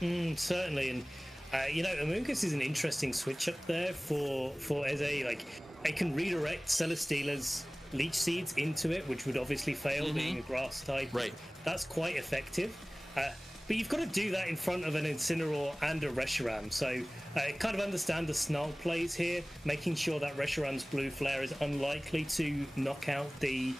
Mm, certainly, and uh, you know, Amoonguss is an interesting switch up there for for Eze. Like, it can redirect Celesteela's Leech Seeds into it, which would obviously fail mm-hmm. being a Grass type. Right. That's quite effective. Uh, but you've got to do that in front of an Incineroar and a Reshiram. So I kind of understand the Snarl plays here, making sure that Reshiram's Blue Flare is unlikely to knock out the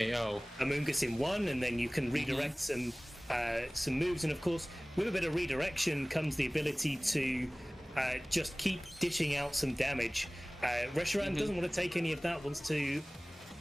AO. Amoonguss in one, and then you can mm-hmm. redirect mm-hmm. some uh, some moves. And of course, with a bit of redirection comes the ability to uh, just keep dishing out some damage. Uh, Reshiram mm-hmm. doesn't want to take any of that. Wants to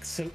so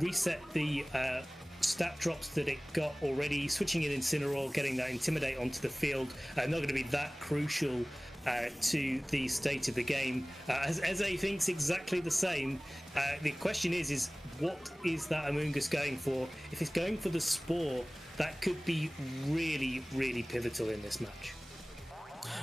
reset the uh, stat drops that it got already, switching in Incineroar, getting that Intimidate onto the field, uh, not going to be that crucial uh, to the state of the game. Uh, as Eze thinks exactly the same. Uh, the question is, is what is that Amoonguss going for? If it's going for the Spore, that could be really, really pivotal in this match.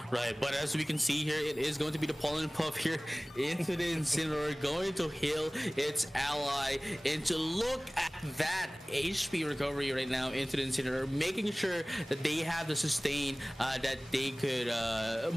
Right, but as we can see here, it is going to be the Pollen Puff here into the Incineroar, going to heal its ally, and to look at that HP recovery right now into the Incineroar, making sure that they have the sustain uh, that they could uh,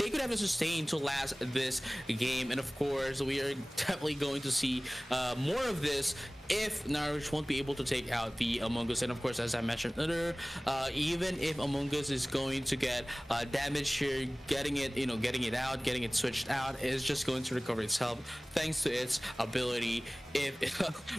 they could have a sustain to last this game. And of course, we are definitely going to see uh, more of this if Narawitch won't be able to take out the Amoonguss, and of course, as I mentioned earlier, uh, even if Amoonguss is going to get uh, damage here, getting it, you know, getting it out, getting it switched out is just going to recover itself thanks to its ability, if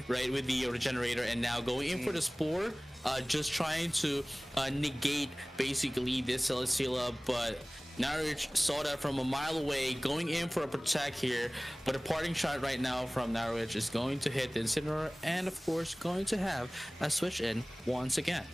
right with the regenerator, and now going in for the spore. Uh, just trying to uh, negate basically this Celesteela, but Narawitch saw that from a mile away, going in for a protect here. But a parting shot right now from Narawitch is going to hit the Incineroar and, of course, going to have a switch in once again.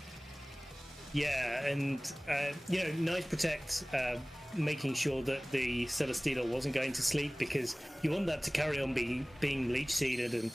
Yeah, and, uh, you know, nice protect, uh, making sure that the Celesteela wasn't going to sleep because you want that to carry on being, being leech seeded and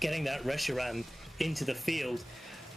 getting that Reshiram into the field.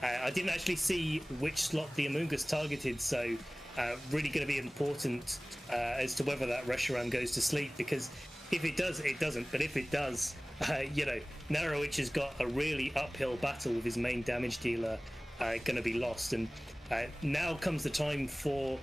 Uh, I didn't actually see which slot the Amoonguss targeted, so uh, really going to be important uh, as to whether that Reshiram goes to sleep because if it does, it doesn't. But if it does, uh, you know, Narawitch has got a really uphill battle with his main damage dealer uh, going to be lost. And uh, now comes the time for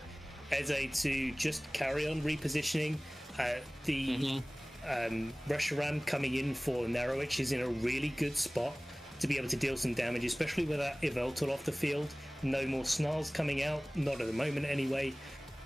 Eze to just carry on repositioning. Uh, the mm-hmm. um, Reshiram coming in for Narawitch is in a really good spot to be able to deal some damage, especially with that Yveltal off the field no more snarls coming out, not at the moment anyway.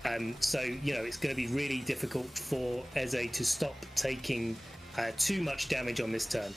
Um, so you know it's going to be really difficult for Eze to stop taking uh, too much damage on this turn.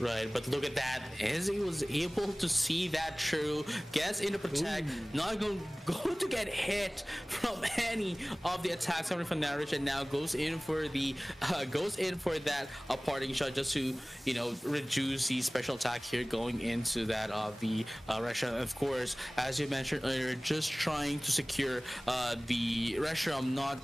Right, but look at that. As he was able to see that through, gets into protect, Ooh. not going, going to get hit from any of the attacks coming from Narawitch, and now goes in for the uh, goes in for that uh, parting shot just to you know reduce the special attack here going into that of the uh. Of course, as you mentioned earlier, just trying to secure uh, the Russia, not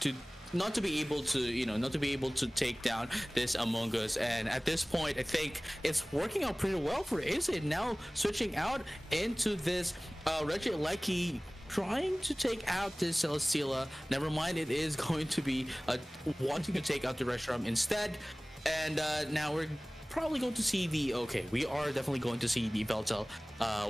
to not to be able to you know not to be able to take down this Amoonguss and at this point I think it's working out pretty well for it now switching out into this uh, Regieleki trying to take out this Celesteela. Never mind, it is going to be uh, wanting to take out the Reshiram instead. And uh, now we're probably going to see the okay. We are definitely going to see the Yveltal uh,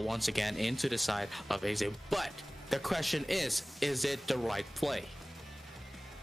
once again into the side of Eze. But the question is, is it the right play?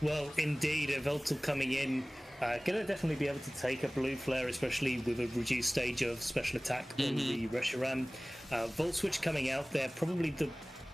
Well, indeed, Yveltal coming in, uh, gonna definitely be able to take a blue flare, especially with a reduced stage of special attack mm-hmm. on the Reshiram. Uh, Volt Switch coming out there, probably the.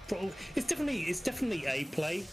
Pro- it's definitely it's definitely a play.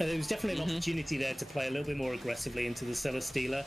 Uh, there was definitely an mm-hmm. opportunity there to play a little bit more aggressively into the Celesteela.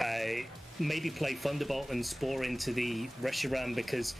Uh, maybe play Thunderbolt and Spore into the Reshiram because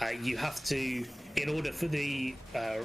uh, you have to, in order for the uh,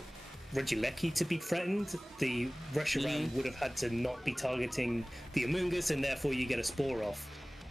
Regieleki to be threatened, the Reshiram mm-hmm. would have had to not be targeting the Amoonguss, and therefore you get a spore off.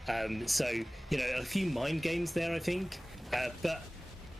Um, so, you know, a few mind games there, I think. Uh, but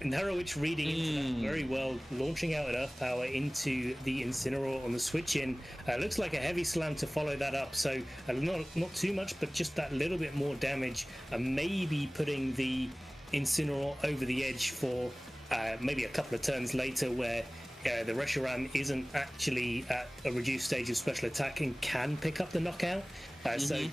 Narawitch reading into that mm. very well, launching out an Earth Power into the Incineroar on the switch in. Uh, looks like a heavy slam to follow that up. So, uh, not, not too much, but just that little bit more damage, and maybe putting the Incineroar over the edge for uh, maybe a couple of turns later where uh, the Reshiram isn't actually at a reduced stage of special attack and can pick up the knockout. Uh, mm-hmm. So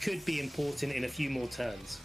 could be important in a few more turns.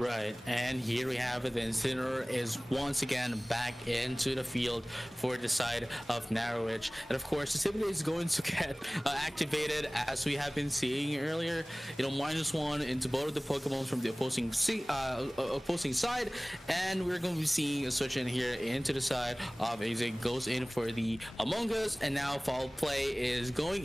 Right, and here we have it. The Incineroar is once again back into the field for the side of Narawitch. And of course, the Symphony is going to get uh, activated as we have been seeing earlier. You know, minus one into both of the Pokemon from the opposing uh, uh, opposing side. And we're going to be seeing a switch in here into the side of Eze goes in for the Amoonguss. And now Foul Play is going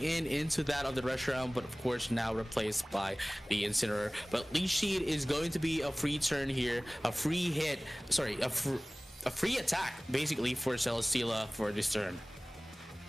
in into that of the Reshiram, but of course now replaced by the Incineroar. But Leech is going to be a free free turn here, a free hit, sorry, a, fr- a free attack basically for Celesteela for this turn.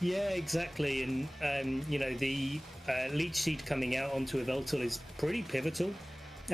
Yeah, exactly. And, um, you know, the uh, Leech Seed coming out onto Yveltal is pretty pivotal,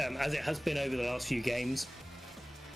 um, as it has been over the last few games.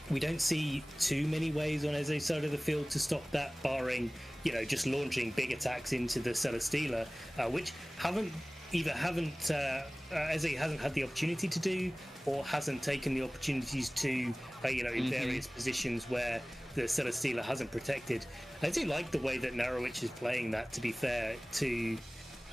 We don't see too many ways on Eze's side of the field to stop that, barring, you know, just launching big attacks into the Celesteela, uh, which haven't either haven't uh, uh, Eze hasn't had the opportunity to do, or hasn't taken the opportunities to, uh, you know, in mm-hmm. various positions where the Celesteela hasn't protected. I do like the way that Narawitch is playing that. To be fair to,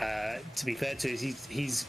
uh, to be fair to, he's he's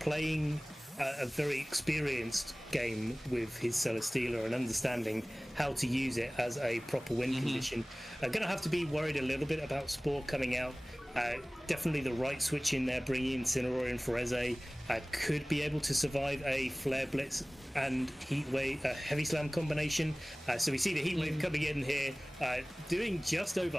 playing a, a, very experienced game with his Celesteela and understanding how to use it as a proper win mm-hmm. condition. I'm going to have to be worried a little bit about Spore coming out uh, definitely the right switch in there, bringing in Incineroar and for Eze. Uh, could be able to survive a Flare Blitz and heat wave uh, heavy slam combination. Uh, so we see the heat wave coming in here, uh, doing just over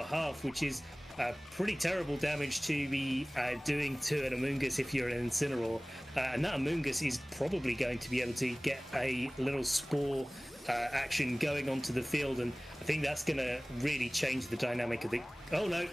half, which is uh, pretty terrible damage to be uh, doing to an Amoonguss if you're an Incineroar. Uh, and that Amoonguss is probably going to be able to get a little spore uh, action going onto the field, and I think that's going to really change the dynamic of the. Oh no,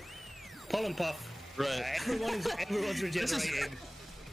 pollen puff. Right. Uh, everyone's everyone's regenerating.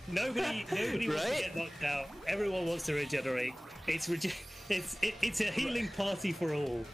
Nobody, nobody wants to get knocked out. Everyone wants to regenerate. It's rege- it's it, it's a healing party for all.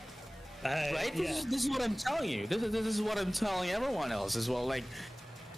Uh, right? This, Yeah. is, this is what I'm telling you. This is, this is what I'm telling everyone else as well. Like,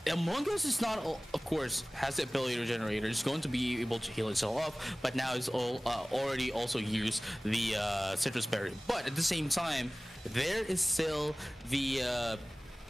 Amoonguss is not, of course, has the ability to generate. It's going to be able to heal itself up, but now it's all uh, already also used the uh, citrus berry. But at the same time, there is still the uh,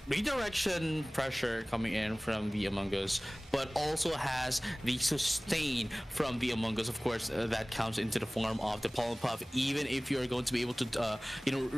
redirection pressure coming in from the Amoonguss, but also has the sustain from the Amoonguss. Of course, uh, that counts into the form of the pollen puff. Even if you're going to be able to, uh, you know.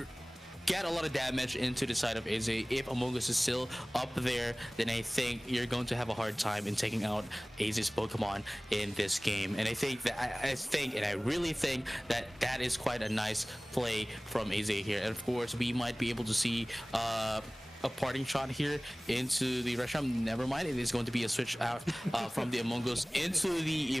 Get a lot of damage into the side of Eze. If Amoonguss is still up there, then I think you're going to have a hard time in taking out Eze's Pokemon in this game. And I think that I, I think and I really think that that is quite a nice play from Eze here. And of course, we might be able to see. Uh, a parting shot here into the Reshiram. Never mind, it is going to be a switch out uh, from the Amoonguss into the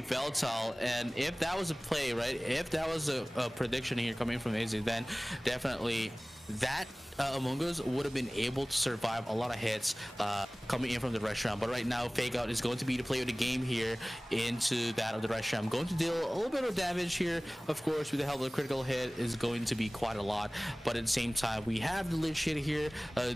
Yveltal. And if that was a play, right? If that was a, a prediction here coming from Eze, then definitely that uh, Amoonguss would have been able to survive a lot of hits uh, coming in from the Reshiram. But right now, Fake Out is going to be the player of the game here into that of the Reshiram. going to deal a little bit of damage here, of course, with the help of the critical hit is going to be quite a lot. But at the same time, we have the Lich here uh,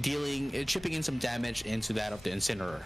dealing, uh, chipping in some damage into that of the Incineroar.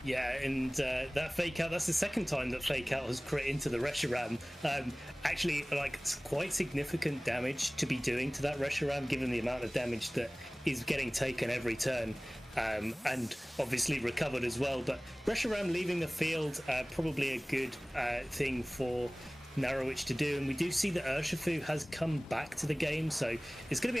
Yeah, and uh, that fake out, that's the second time that fake out has crit into the Reshiram. Um, actually, like, it's quite significant damage to be doing to that Reshiram given the amount of damage that is getting taken every turn. Um, and obviously recovered as well. But Reshiram leaving the field, uh, probably a good uh, thing for Narawitch to do. And we do see that Urshifu has come back to the game, so it's going to be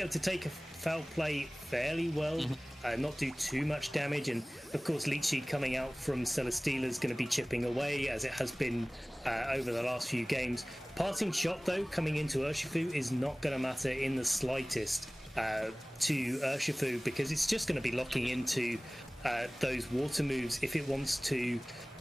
able to take a foul play fairly well, uh, not do too much damage. And of course, Leechy coming out from Celesteela is going to be chipping away as it has been uh, over the last few games. Parting shot, though, coming into Urshifu is not going to matter in the slightest uh, to Urshifu because it's just going to be locking into uh, those water moves if it wants to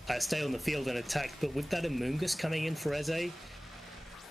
uh, stay on the field and attack. But with that Amoonguss coming in for Eze,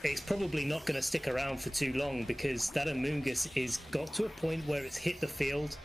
it's probably not going to stick around for too long because that Amoonguss is got to a point where it's hit the field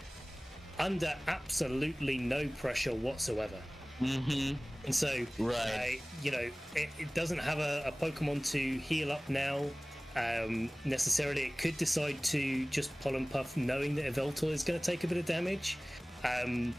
under absolutely no pressure whatsoever. Mm-hmm. And so, Right. uh, you know, it, it doesn't have a, a Pokemon to heal up now. Um, necessarily, it could decide to just Pollen Puff, knowing that Yveltal is going to take a bit of damage. Um,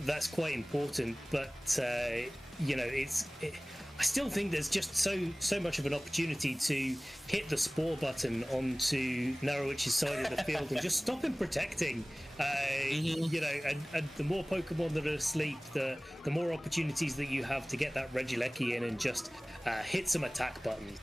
that's quite important, but uh, you know, it's. It, I still think there's just so so much of an opportunity to hit the spore button onto Narawitch's side of the field and just stop him protecting. Uh, You know, and, and the more Pokemon that are asleep, the the more opportunities that you have to get that Regieleki in and just uh, hit some attack buttons.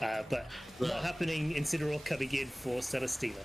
Uh, but not happening in Incineroar coming in for Celesteela.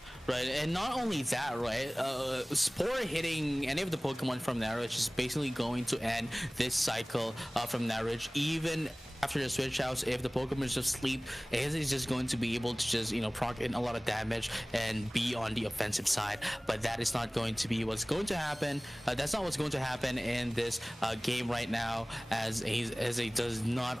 Right, and not only that, right? Uh, Spore hitting any of the Pokemon from Narawitch is basically going to end this cycle uh, from Narawitch, even after the switch outs. If the Pokemon is just sleep, is just going to be able to just you know proc in a lot of damage and be on the offensive side. But that is not going to be what's going to happen. Uh, that's not what's going to happen in this uh, game right now, as Eze, as he does not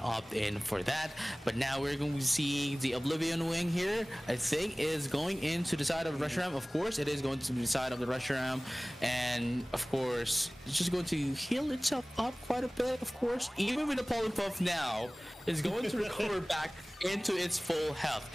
opt in for that. But now we're going to see the Oblivion Wing here. I think is going into the side of the Reshiram. Of course, it is going to be the side of the Reshiram, and of course, it's just going to heal itself up quite a bit. Of course, even with the Pollen Puff now, is going to recover back into its full health.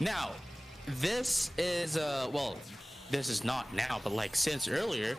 Now, this is uh well, this is not now, but like since earlier,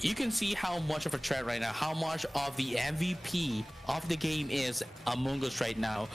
you can see how much of a threat right now, how much of the MVP of the game is Amoonguss right now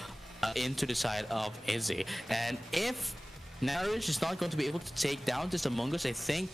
uh, into the side of Eze. And if Narawitch is not going to be able to take down this Amoonguss, I think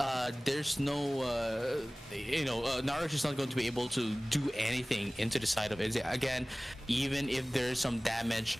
uh, there's no, uh, you know, uh, Narawitch is not going to be able to do anything into the side of Eze. Again, even if there's some damage,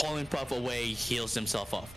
Pollen Puff away heals himself off.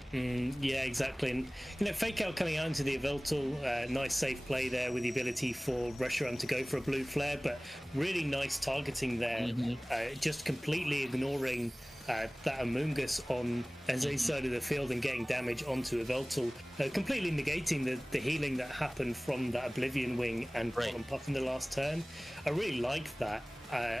Mm, yeah, exactly. And you know, fake out coming out into the Yveltal, uh, nice safe play there with the ability for Reshiram to go for a blue flare, but really nice targeting there. Mm-hmm. Uh, just completely ignoring uh, that Amoonguss on Eze's side of the field and getting damage onto Yveltal, uh, completely negating the, the healing that happened from that Oblivion Wing and right. Pollen Puff in the last turn. I really like that uh,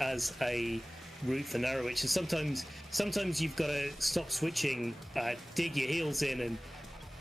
as a route for Narawitch. And sometimes, sometimes you've got to stop switching, uh, dig your heels in, and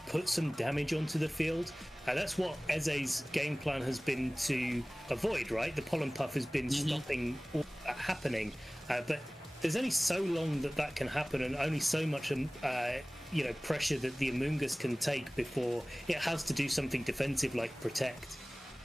put some damage onto the field. Uh, that's what Eze's game plan has been to avoid, right? The pollen puff has been mm-hmm. stopping all that happening, uh, but there's only so long that that can happen, and only so much, um, uh, you know, pressure that the Amoonguss can take before it has to do something defensive like protect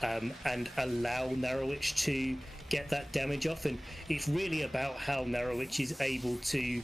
um, and allow Narawitch to get that damage off. And it's really about how Narawitch is able to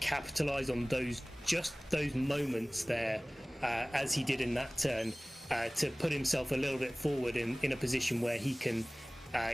capitalize on those just those moments there, uh, as he did in that turn, uh, to put himself a little bit forward in, in a position where he can uh,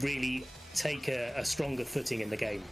really take a, a stronger footing in the game.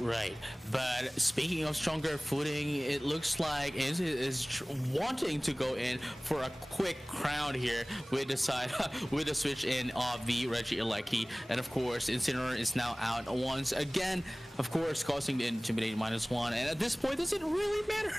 Right, but speaking of stronger footing, it looks like is is wanting to go in for a quick crown here with the side with the switch in of the Regieleki, and of course Incineroar is now out once again of course, causing the intimidate minus one. And at this point, does it really matter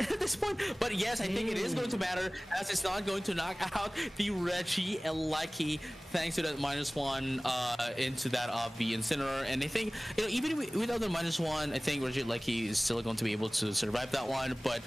at this point? But yes, I think it is going to matter as it's not going to knock out the Regieleki thanks to that minus one uh, into that of the Incineroar. And I think, you know, even without the minus one, I think Regieleki is still going to be able to survive that one. But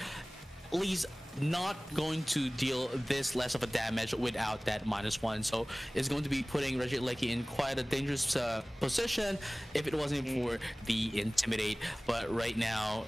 at least not going to deal this less of a damage without that minus one. So it's going to be putting Regieleki in quite a dangerous uh, position if it wasn't for the Intimidate. But right now,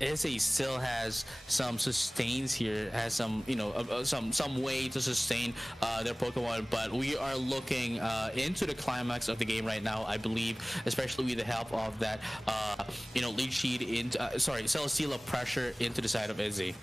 Eze still has some sustains here, has some you know uh, uh, some some way to sustain uh, their Pokemon. But we are looking uh, into the climax of the game right now, I believe, especially with the help of that uh, you know Leech Seed into uh, sorry Celesteela pressure into the side of Eze.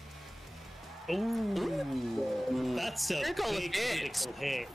Ooh, that's a critical big hit. critical hit.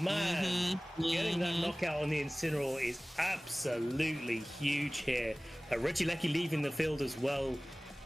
Man, mm-hmm. getting that mm-hmm. knockout on the Incineroar is absolutely huge here. Uh, Regieleki leaving the field as well.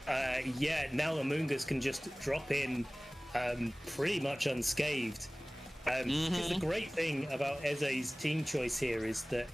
Uh, yeah, now Amoonguss can just drop in um, pretty much unscathed. Um, mm-hmm. The great thing about Eze's team choice here is that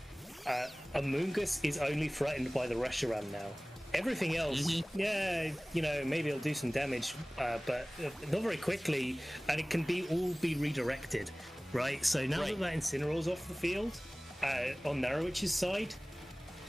uh, Amoonguss is only threatened by the Reshiram now. Everything else, mm-hmm. yeah, you know, maybe it'll do some damage, uh, but uh, not very quickly, and it can be all be redirected, right? So now right. that that Incineroar's off the field uh, on Narawitch's side,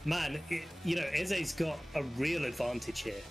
man, it, you know, Eze's got a real advantage here.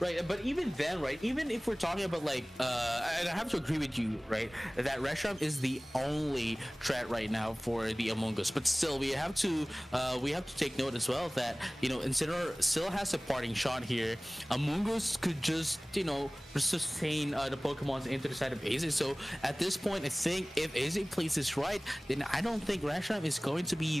Right, but even then, right, even if we're talking about like, uh, and I have to agree with you, right, that Reshiram is the only threat right now for the Amoonguss. But still, we have to, uh, we have to take note as well that you know, Incineroar still has a parting shot here. Amoonguss could just, you know, sustain uh, the Pokemons into the side of Eze. So at this point, I think if Eze plays this right, then I don't think Reshiram is going to be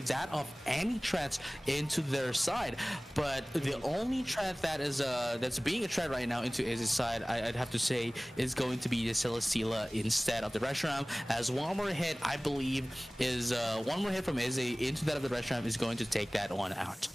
that of any threats into their side. But the only threat that is uh, that's being a threat right now into Eze's side, I, would have to say, is going to be the Celesteela instead of the Reshiram. As one more hit, I believe, is uh, one more hit from Eze into that of the Reshiram is going to take that one out.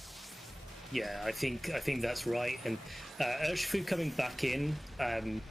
Yeah, I think I think that's right. And uh, Urshifu coming back in, um,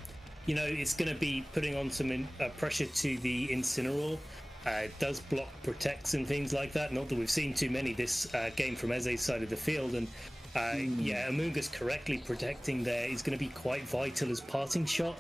you know, it's going to be putting on some in, uh, pressure to the Incineroar. Uh, it does block protects and things like that. Not that we've seen too many this uh, game from Eze's side of the field. And mm. yeah, Amoonguss correctly protecting there is going to be quite vital as parting shot.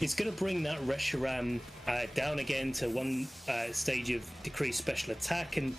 It's going to bring that Reshiram uh, down again to one uh, stage of decreased special attack, and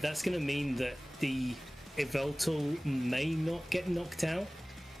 that's going to mean that the Yveltal may not get knocked out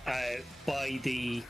uh, by the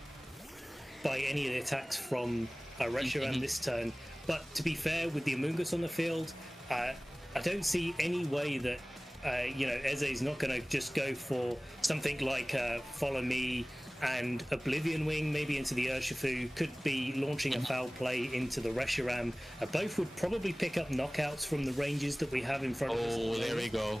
by any of the attacks from uh, Reshiram mm-hmm. this turn. But to be fair, with the Amoonguss on the field, uh, I don't see any way that uh, you know Eze is not going to just go for something like uh, Follow Me and Oblivion Wing, maybe into the Urshifu, could be launching a mm-hmm. foul play into the Reshiram. Uh, both would probably pick up knockouts from the ranges that we have in front oh, of us. Oh, there we go.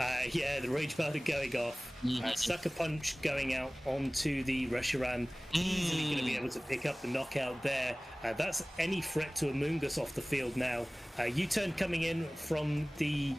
Uh, yeah, the Rage Powder going off. Mm-hmm. Uh, Sucker Punch going out onto the Reshiram. Easily going to be able to pick up the knockout there. Uh, that's any threat to Amoonguss off the field now. Uh, U-turn coming in from the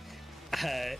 uh,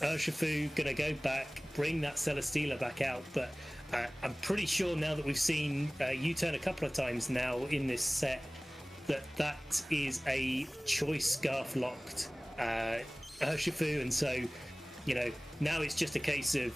Urshifu. Going to go back, bring that Celesteela back out. But uh, I'm pretty sure now that we've seen uh, U-turn a couple of times now in this set that that is a choice scarf locked uh, Urshifu, and so you know now it's just a case of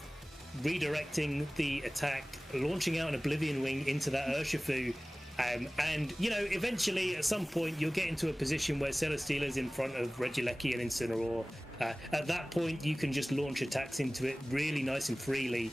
redirecting the attack, launching out an Oblivion Wing into that Urshifu. Um, and you know, eventually, at some point, you'll get into a position where Celesteela is in front of Regieleki and Incineroar. Uh, at that point, you can just launch attacks into it really nice and freely,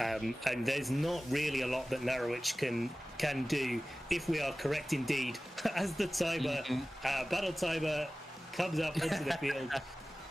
um, and there's not really a lot that Narawitch can can do if we are correct indeed. As the timer, mm-hmm. uh, battle timer comes up onto the field.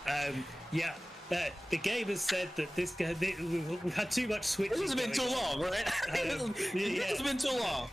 Um, yeah, uh, the game has said that this guy, we've, had too much switching. This has been too long, right? Um, yeah. This has been too long.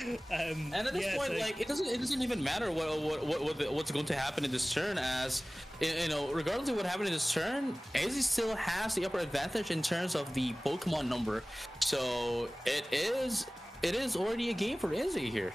Um, and at this yeah, point, so... like it doesn't it doesn't even matter what what, what, what what's going to happen in this turn, as you know, regardless of what happened in this turn, Eze still has the upper advantage in terms of the Pokemon number. So it is it is already a game for Eze here.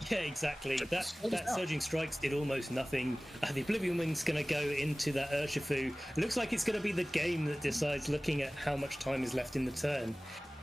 Yeah, exactly. That that surging strikes did almost nothing. Uh, the Oblivion Wing's going to go into that Urshifu. Looks like it's going to be the game that decides, looking at how much time is left in the turn,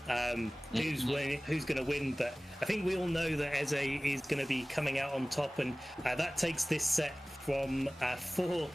um, who's mm-hmm. win, who's going to win. But I think we all know that Eze is going to be coming out on top, and uh, that takes this set from uh, four.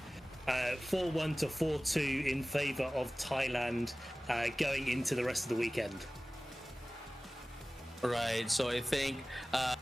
Uh, 4-1 to 4-2 in favour of Thailand uh, going into the rest of the weekend. Right. So I think uh,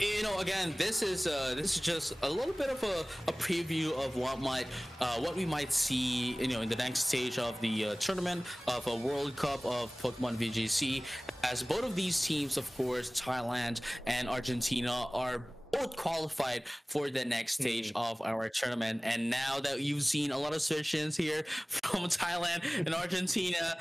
you know, again, this is uh, this is just a little bit of a, a preview of what might uh, what we might see, you know, in the next stage of the uh, tournament of a World Cup of Pokemon VGC. As both of these teams, of course, Thailand and Argentina, are both qualified for the next stage mm. of our tournament. And now that you've seen a lot of switch-ins here from Thailand and Argentina,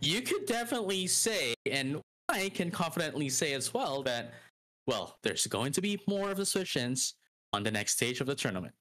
you could definitely say, and I can confidently say as well, that well, there's going to be more of the switch-ins on the next stage of the tournament.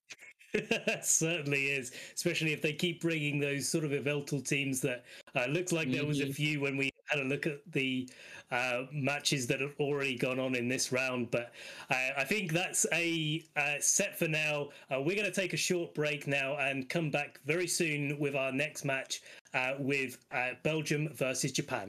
certainly is, especially if they keep bringing those sort of Yveltal teams that uh, looks like there was a mm-hmm. few when we had a look at the uh, matches that have already gone on in this round. But uh, I think that's a uh, set for now. Uh, we're going to take a short break now and come back very soon with our next match uh, with Belgium versus Japan.